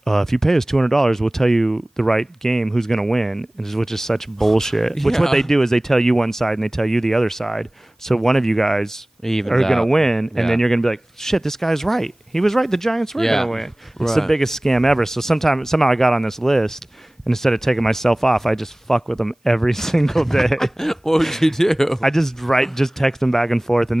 Uh, if you pay us two hundred dollars, we'll tell you the right game, who's going to win, and which is such bullshit. Which what they do is they tell you one side and they tell you the other side. So one of you guys Evens are going to win, and Yeah. then you're going to be like, "Shit, this guy's right. He was right. The Giants were Yeah. going to win." It's the biggest scam ever. So sometime somehow I got on this list, and instead of taking myself off, I just fuck with them every single day. What would you do? I just write, just text them back and forth, and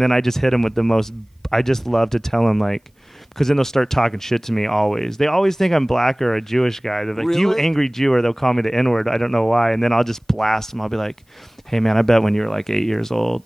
then I just hit them with the most. I just love to tell them like. Because then they'll start talking shit to me always. They always think I'm black or a Jewish guy. They're like, "You angry Jew," or they'll call me the N word. I don't know why. And then I'll just blast them. I'll be like, "Hey man, I bet when you were like eight years old,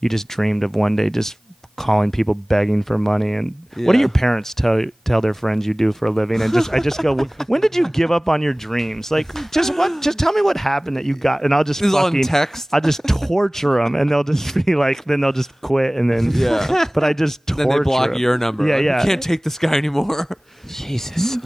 you just dreamed of one day just calling people begging for money and what do your parents tell tell their friends you do for a living and just I just go when did you give up on your dreams like just what just tell me what happened that you got and I'll just This is all in fucking text. I'll just torture them and they'll just be like then they'll just quit and then Yeah. but I just torture then they block 'em. your number. yeah Like, yeah You can't take this guy anymore. Jesus.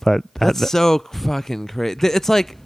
but that, That's that- so fucking crazy. It's like,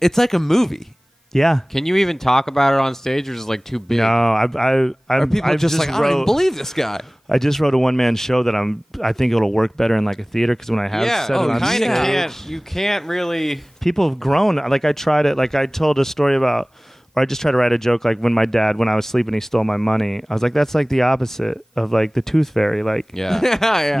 it's like a movie. Yeah Can you even talk about it on stage, or is it like too big? no I I I Are people I just, like, I don't even wrote believe this guy? I just wrote a one man show that I'm I think it'll work better in like a theater because when I have yeah, said oh, it on kind of yeah. can't. You can't really. people have grown. Like I tried it. Like I told a story about, or I just tried to write a joke. Like when my dad, when I was sleeping, he stole my money. I was like, that's like the opposite of like the tooth fairy. Like Yeah. yeah, yeah.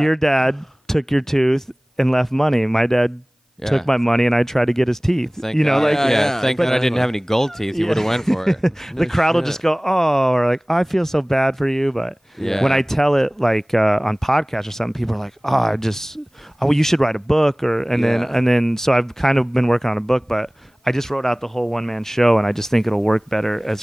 your dad took your tooth and left money. My dad Yeah. took my money and I tried to get his teeth. Thank you know, God. like Yeah, yeah, yeah, thank but- God I didn't have any gold teeth. You Yeah. would have went for it. the crowd will just go, oh, or like, I feel so bad for you. But Yeah. when I tell it like uh, on podcast or something, people are like, oh, I just, oh, well, you should write a book, or and then and then so I've kind of been working on a book, but I just wrote out the whole one man show, and I just think it'll work better as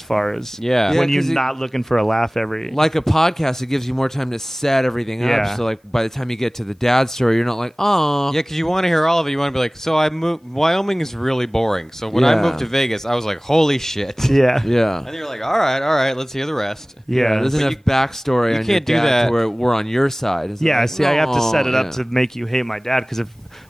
far as Yeah. Yeah, when you're 'cause it- not looking for a laugh every like a podcast, it gives you more time to set everything Yeah. up. So like by the time you get to the dad story, you're not like, oh, Yeah, because you want to hear all of it. You want to be like, so I moved. Wyoming is really boring. So when I Yeah. moved to Vegas, I was like, holy shit. yeah. yeah. And you're like, all right, all right, let's hear the rest. Yeah. There's But enough you- backstory you on can't do dad that. to where we're on your side. It's Yeah, like, see, I have to "Oh, set it up yeah." to make you hate my dad because if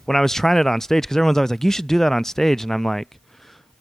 when I was trying it on stage, because everyone's always like, "You should do that on stage," and I'm like,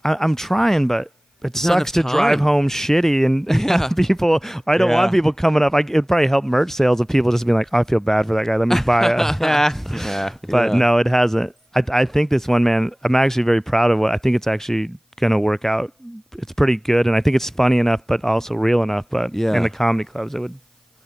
I, "I'm trying, but it There's sucks to enough drive home shitty and Yeah. people. I don't Yeah. want people coming up. I, it'd probably help merch sales of people just being like, "I feel bad for that guy. Let me buy it." yeah. yeah. but Yeah. no, it hasn't. I, I think this one man. I'm actually very proud of what I think it's actually going to work out. It's pretty good, and I think it's funny enough, but also real enough. But Yeah. in the comedy clubs, it would,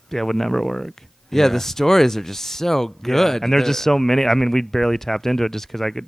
yeah, it would never work. Yeah, Yeah. the stories are just so good, Yeah. And there's They're- just so many. I mean, we barely tapped into it just because I could.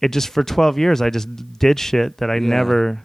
It just for 12 years, I just did shit that I Yeah. never,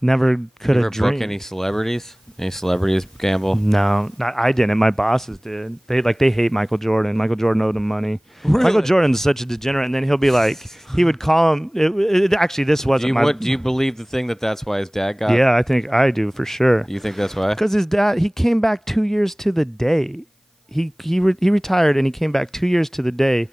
never could Ever have book dreamed. any celebrities? Any celebrities gamble? no, not, I didn't. My bosses did. They like they hate Michael Jordan. Michael Jordan owed him money. Really? Michael Jordan's such a degenerate, and then he'll be like, he would call him. It, it, actually, this Do wasn't you, my. what, do you believe the thing that that's why his dad got? yeah, I think I do for sure. You think that's why? Because his dad, he came back two years to the day. He he re, he retired and he came back two years to the day,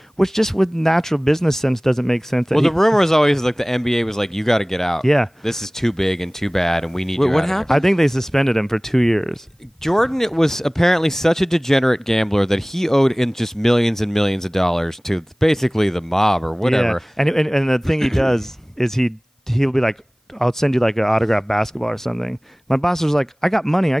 which just with natural business sense doesn't make sense. That Well, he- the rumor is always like the NBA was like, you got to get out. Yeah. This is too big and too bad, and we need Wait, you what out of here." happened? I think they suspended him for two years. Jordan was apparently such a degenerate gambler that he owed in just millions and millions of dollars to basically the mob or whatever. Yeah. And, and and the thing he does is he he'll be like, I'll send you like an autographed basketball or something. My boss was like, I got money. I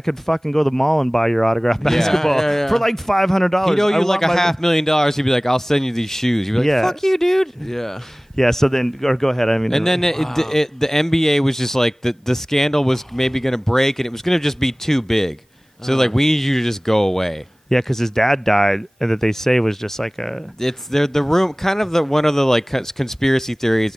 could fucking go to the mall and buy your autographed Yeah. basketball Yeah, yeah. for like five hundred dollars. He'd owe you like a half million dollars. He'd be like, "I'll send you these shoes." You'd be like, Yeah. "Fuck you, dude." Yeah. Yeah. So then, or go ahead. I mean, And then it, Wow. it, it, the NBA was just like the the scandal was maybe going to break, and it was going to just be too big. So like, uh-huh. we need you to just go away. yeah, because his dad died, and that they say was just like a It's the the room. Kind of the one of the like cons- conspiracy theories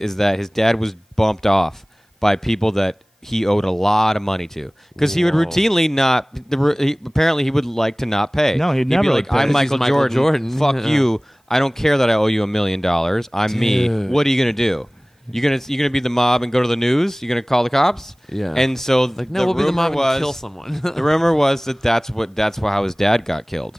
is that his dad was bumped off by people that he owed a lot of money to because he would Whoa. routinely not. The, he, apparently, he would like to not pay. No, he'd he'd never be like like, pay. "I'm He's Michael, Michael Jordan. Jordan. Fuck Yeah. you. I don't care that I owe you a million dollars. I'm me. Dude. What are you gonna do? You gonna you gonna be the mob and go to the news? You gonna call the cops? Yeah. And so Like, no, the we'll be the rumor mob was, and kill someone. the rumor was that that's what that's how his dad got killed.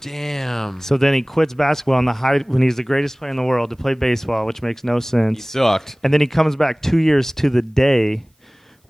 Damn. So then he quits basketball on the high when he's the greatest player in the world to play baseball, which makes no sense. He sense. sucked. And then he comes back two years to the day,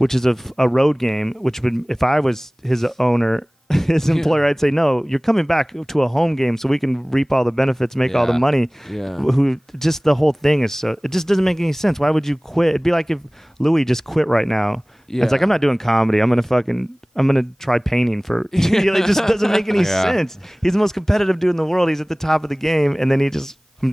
which is a, a road game. Which would, if I was his owner, his employer, I'd say no. You're coming back to a home game so we can reap all the benefits, make all the Yeah. money. Yeah. Who just the whole thing is so it just doesn't make any sense. Why would you quit? It'd be like if Louis just quit right now. Yeah. It's like I'm not doing comedy. I'm gonna fucking I'm gonna try painting for. it just doesn't make any Yeah. sense. He's the most competitive dude in the world. He's at the top of the game, and then he just I'm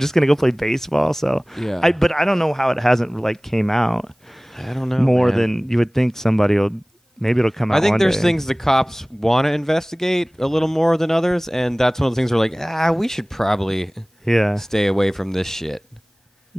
just gonna go play baseball. So Yeah. I but I don't know how it hasn't like came out I don't know. more man. than you would think. Somebody will maybe it'll come out. I think one there's day. things the cops want to investigate a little more than others, and that's one of the things we're like, ah, we should probably Yeah, stay away from this shit.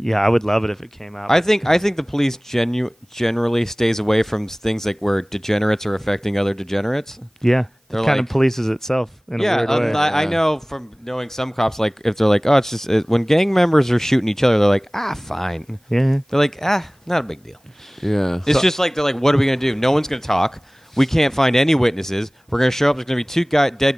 Yeah. I would love it if it came out. I think I think the police genu- generally stays away from things like where degenerates are affecting other degenerates. yeah, They're it kind like- of polices itself in yeah, a weird way. I, I know from knowing some cops, like if they're like, oh, it's just it, when gang members are shooting each other, they're like, ah, fine. yeah, They're like, ah, not a big deal. Yeah. It's just like they're like, what are we gonna do? No one's gonna talk. We can't find any witnesses. We're gonna show up. There's gonna be two guy, dead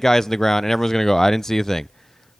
guys on the ground, and everyone's gonna go, I didn't see a thing.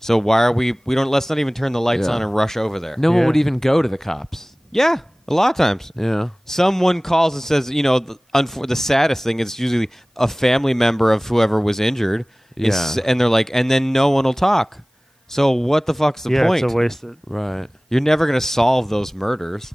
So why are we? We don't. Let's not even turn the lights Yeah. on and rush over there. No one Yeah. would even go to the cops. Yeah, a lot of times. Yeah. Someone calls and says, you know, the, unfor- the saddest thing is usually a family member of whoever was injured, is, Yeah. and they're like, and then no one will talk. So what the fuck's the yeah. point? It's a waste. Of, Right. You're never going to solve those murders.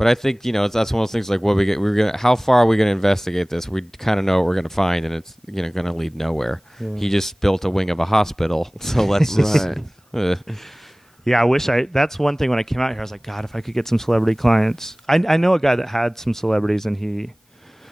But I think you know that's one of those things like what we get. We're gonna how far are we going to investigate this? We kind of know what we're going to find, and it's you know going to lead nowhere. Yeah. He just built a wing of a hospital, so let's just. Uh, Yeah, I wish I. That's one thing when I came out here, I was like, God, if I could get some celebrity clients. I I know a guy that had some celebrities, and he,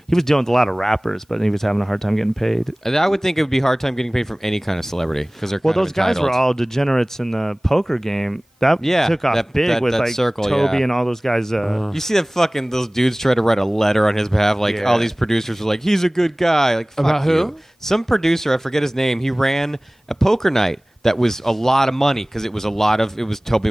he was dealing with a lot of rappers, but he was having a hard time getting paid. And I would think it would be a hard time getting paid from any kind of celebrity because they're Well, kind of those guys were all degenerates in the poker game. That Yeah, took off that- big that- with that like circle, Tobey yeah. and all those guys. Uh, You see that fucking those dudes try to write a letter on his behalf. Like Yeah. all these producers were like, "He's a good guy." Like fuck About who? Some producer, I forget his name. He ran a poker night that was a lot of money because it was a lot of it was Tobey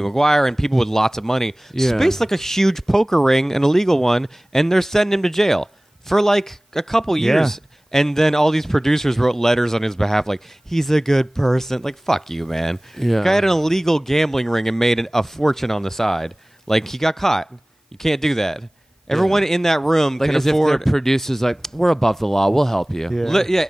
Maguire and people with lots of money. Yeah. Space like a huge poker ring, an illegal one, and they're sending him to jail for like a couple Yeah. years. And then all these producers wrote letters on his behalf, like he's a good person. Like fuck you, man. Yeah. Guy had an illegal gambling ring and made an, a fortune on the side. Like he got caught. You can't do that. Everyone in that room Like can as if afford. their producers like, we're above the law. We'll help you. Yeah. Li- yeah,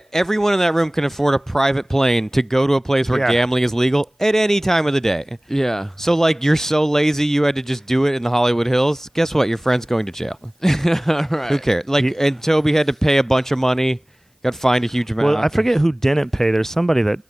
everyone in that room can afford a private plane to go to a place where Yeah. gambling is legal at any time of the day. Yeah. So, like, you're so lazy you had to just do it in the Hollywood Hills. Guess what? Your friend's going to jail. right. Who cares? Like, He- and Tobey had to pay a bunch of money, got fined a huge amount. well, I forget who didn't pay. There's somebody that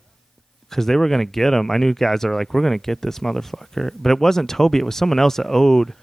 because they were going to get him. I knew guys that were like, "We're going to get this motherfucker," but it wasn't Tobey. It was someone else that owed.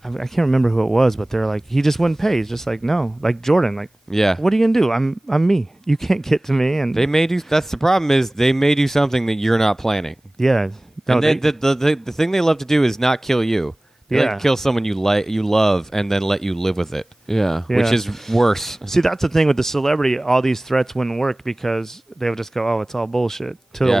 I, I can't remember who it was, but they're like, he just wouldn't pay. He's just like, no, like Jordan, like, Yeah. what are you gonna do? I'm I'm me. You can't get to me, and They may do. That's the problem. Is they may do something that you're not planning. yeah, no, and then they- the, the, the the thing they love to do is not kill you. They like Yeah. to kill someone you like, you love, and then let you live with it, Yeah. Yeah. which is worse. See, that's the thing with the celebrity. All these threats wouldn't work because they would just go, "Oh, it's all bullshit." To Yeah. the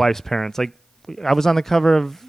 wife's parents, like I was on the cover of.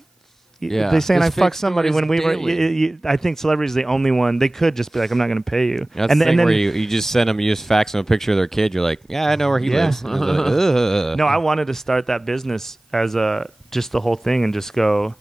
Yeah. They saying I fake fucked somebody when we were. daily. y- y- I think celebrities are the only one. They could just be like, "I'm not going to pay you." That's and the thing where you, you just send them, you just fax them a picture of their kid. You're like, yeah, I know where he Yeah. lives. And like, "Ugh." no, I wanted to start that business as a just the whole thing and just go.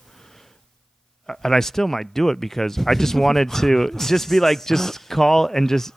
And I still might do it because I just wanted to just be like, just call and just.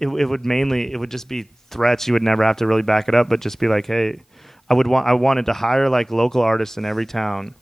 It, it would mainly it would just be threats. You would never have to really back it up, but just be like, hey, I would want I wanted to hire like local artists in every town,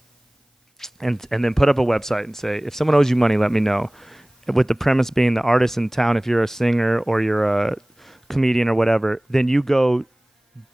and and then put up a website and say if someone owes you money, let me know. With the premise being the artist in town, if you're a singer or you're a comedian or whatever, then you go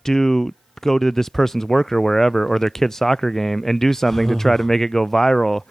do go to this person's work or wherever or their kid's soccer game and do something to try to make it go viral.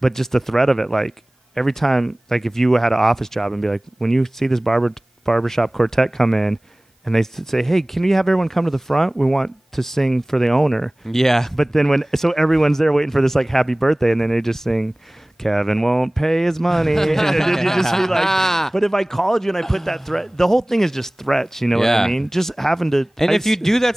But just the threat of it, like every time, like if you had an office job and be like, when you see this barber barbershop quartet come in, and they say, "Hey, can you have everyone come to the front? We want to sing for the owner." yeah. But then when so everyone's there waiting for this like happy birthday, and then they just sing, "Kevin won't pay his money," and you just be like, "But if I called you and I put that threat, the whole thing is just threats." You know what I mean? Just having to. And I if you do that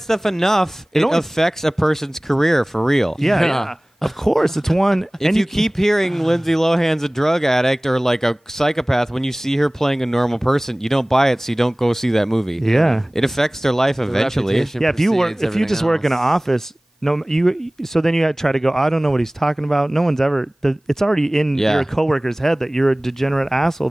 stuff enough, it, It affects a person's career for real. yeah, Yeah. yeah, of course, it's one. If and you keep hearing Lindsay Lohan's a drug addict or like a psychopath, when you see her playing a normal person, you don't buy it, so you don't go see that movie. yeah, It affects their life eventually. reputation yeah. If you work, if you just everything work in an office. No, you. So then you had to try to go. I don't know what he's talking about. No one's ever. The, it's already in Yeah. your coworker's head that you're a degenerate asshole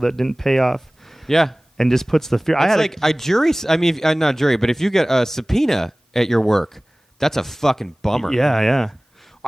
that didn't pay off Yeah. and just puts the fear. I It's had a- like a jury. I mean, if, uh, not jury, but if you get a subpoena at your work, that's a fucking bummer. Yeah, yeah.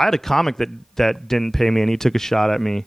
I had a comic that that didn't pay me, and he took a shot at me,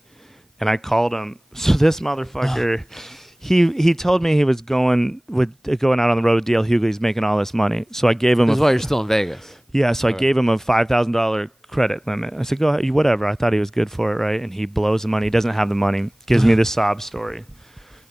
and I called him. So this motherfucker, he he told me he was going with uh, going out on the road with DL Hughley. He's making all this money. So I gave him a is why you're still in Vegas. yeah. So I gave him a five thousand dollar credit limit. I said, go ahead, whatever. I thought he was good for it, right? And he blows the money. He doesn't have the money. Gives me this sob story.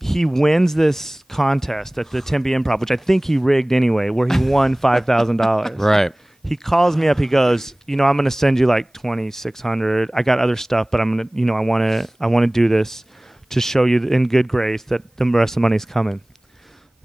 He wins this contest at the Tempe Improv, which I think he rigged anyway, where he won five thousand dollars Right. He calls me up. He goes, you know, I'm going to send you like twenty six hundred. I got other stuff, but I'm going to, you know, I want to, I want to do this to show you in good grace that the rest of the money's coming.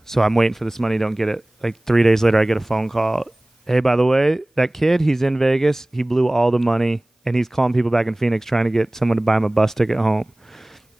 So I'm waiting for this money. Don't get it. Like three days later, I get a phone call. Hey, by the way, that kid, he's in Vegas. He blew all the money, and he's calling people back in Phoenix trying to get someone to buy him a bus ticket home.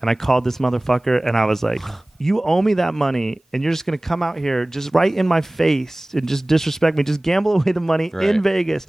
And I called this motherfucker, and I was like, "You owe me that money, and you're just gonna come out here, just right in my face, and just disrespect me, just gamble away the money Right. in Vegas.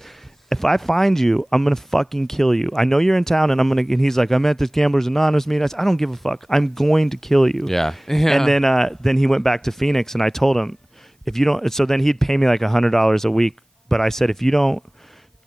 If I find you, I'm gonna fucking kill you. I know you're in town, and I'm gonna." And he's like, "I'm at this Gamblers Anonymous meeting." I said, "I don't give a fuck. I'm going to kill you." Yeah. Yeah. And then uh, then he went back to Phoenix, and I told him, if you don't, so then he'd pay me like a hundred dollars a week. But I said, if you don't,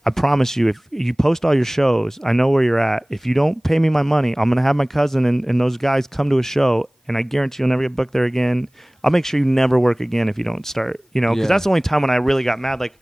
I promise you, if you post all your shows, I know where you're at. If you don't pay me my money, I'm gonna have my cousin and, and those guys come to a show, and I guarantee you'll never get booked there again. I'll make sure you never work again if you don't start. You know, because Yeah. that's the only time when I really got mad. Like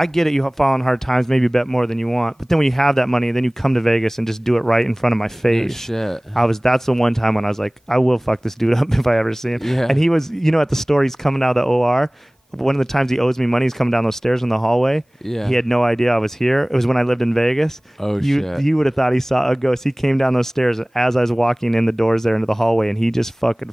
I get it. You fall in hard times, maybe you bet more than you want, but then when you have that money, then you come to Vegas and just do it right in front of my Oh, face. shit. I was. That's the one time when I was like, I will fuck this dude up if I ever see him. Yeah. And he was, you know, at the store, he's coming out of the OR. One of the times he owes me money, he's coming down those stairs in the hallway. Yeah. He had no idea I was here. It was when I lived in Vegas. Oh, you, shit. You would have thought he saw a ghost. He came down those stairs as I was walking in the doors there into the hallway, and he just fucking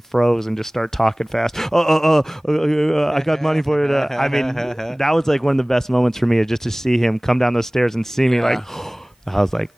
froze and just started talking fast. Oh, oh, oh, uh, uh, uh, I got money for you. To, I mean, that was like one of the best moments for me, just to see him come down those stairs and see me. Yeah. Like, I was like,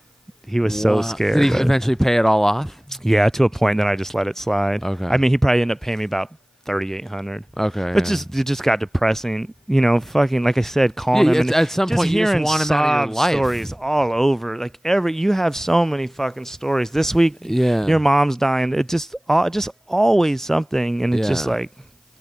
he was so scared. Did he eventually pay it all off? yeah, to a point. Then I just let it slide. Okay. I mean, he probably ended up paying me about thirty eight hundred. Okay. But just it just got depressing. You know, fucking like I said, calling Yeah, him. and at some just point you just hearing want him out of your life. Stories all over. Like every you have so many fucking stories. This week, Yeah. your mom's dying. It just all just always something, and it's just like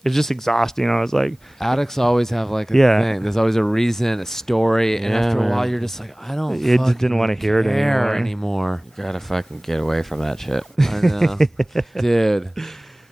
it's just exhausting. I was like, Addicts always have like a Yeah. thing. There's always a reason, a story, and Yeah, after a while, you're just like, I don't. It just didn't wanna hear it anymore. anymore. You gotta fucking get away from that shit. I know, dude.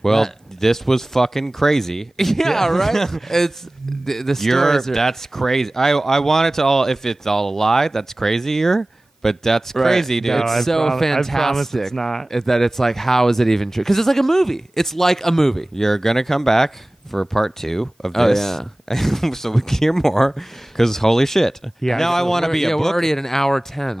Well, That- this was fucking crazy. Yeah, right. It's the, the You're stories are that's crazy. I I want it to all if it's all a lie, that's crazier. But that's Right. crazy, dude. No, It's I so prom- I promise fantastic. it's not. is that it's like, how is it even true? Because it's like a movie. It's like a movie. You're gonna come back for part two of Oh, this, so we can hear more. Because holy shit! Yeah, now I want to We're- be yeah, a We're book. already at an hour ten.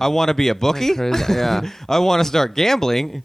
I want to be a bookie. Crazy. Yeah. I want to start gambling.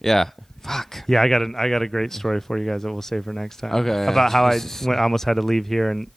Yeah. Fuck. yeah, I got a I got a great story for you guys that we'll save for next time. Okay, yeah. about how I went, almost had to leave here and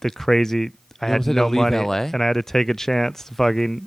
the crazy. I had had no leave money LA? and I had to take a chance. To fucking,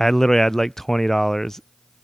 I literally had like twenty dollars.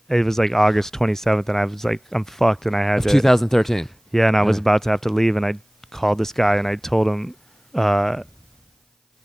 It was like August twenty seventh, and I was like, I'm fucked, and I had Of to. 2013. Yeah, and I was Yeah. about to have to leave, and I called this guy and I told him, uh,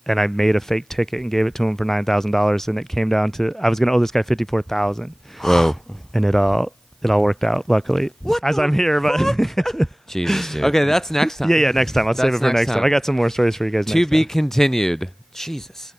and I made a fake ticket and gave it to him for nine thousand dollars, and it came down to I was going to owe this guy fifty four thousand, Whoa. and it all it all worked out luckily as I'm here. But Jesus, dude. Okay, that's next time. yeah, yeah, next time I'll save it for next next time. time. I got some more stories for you guys. To next be time. continued. Jesus.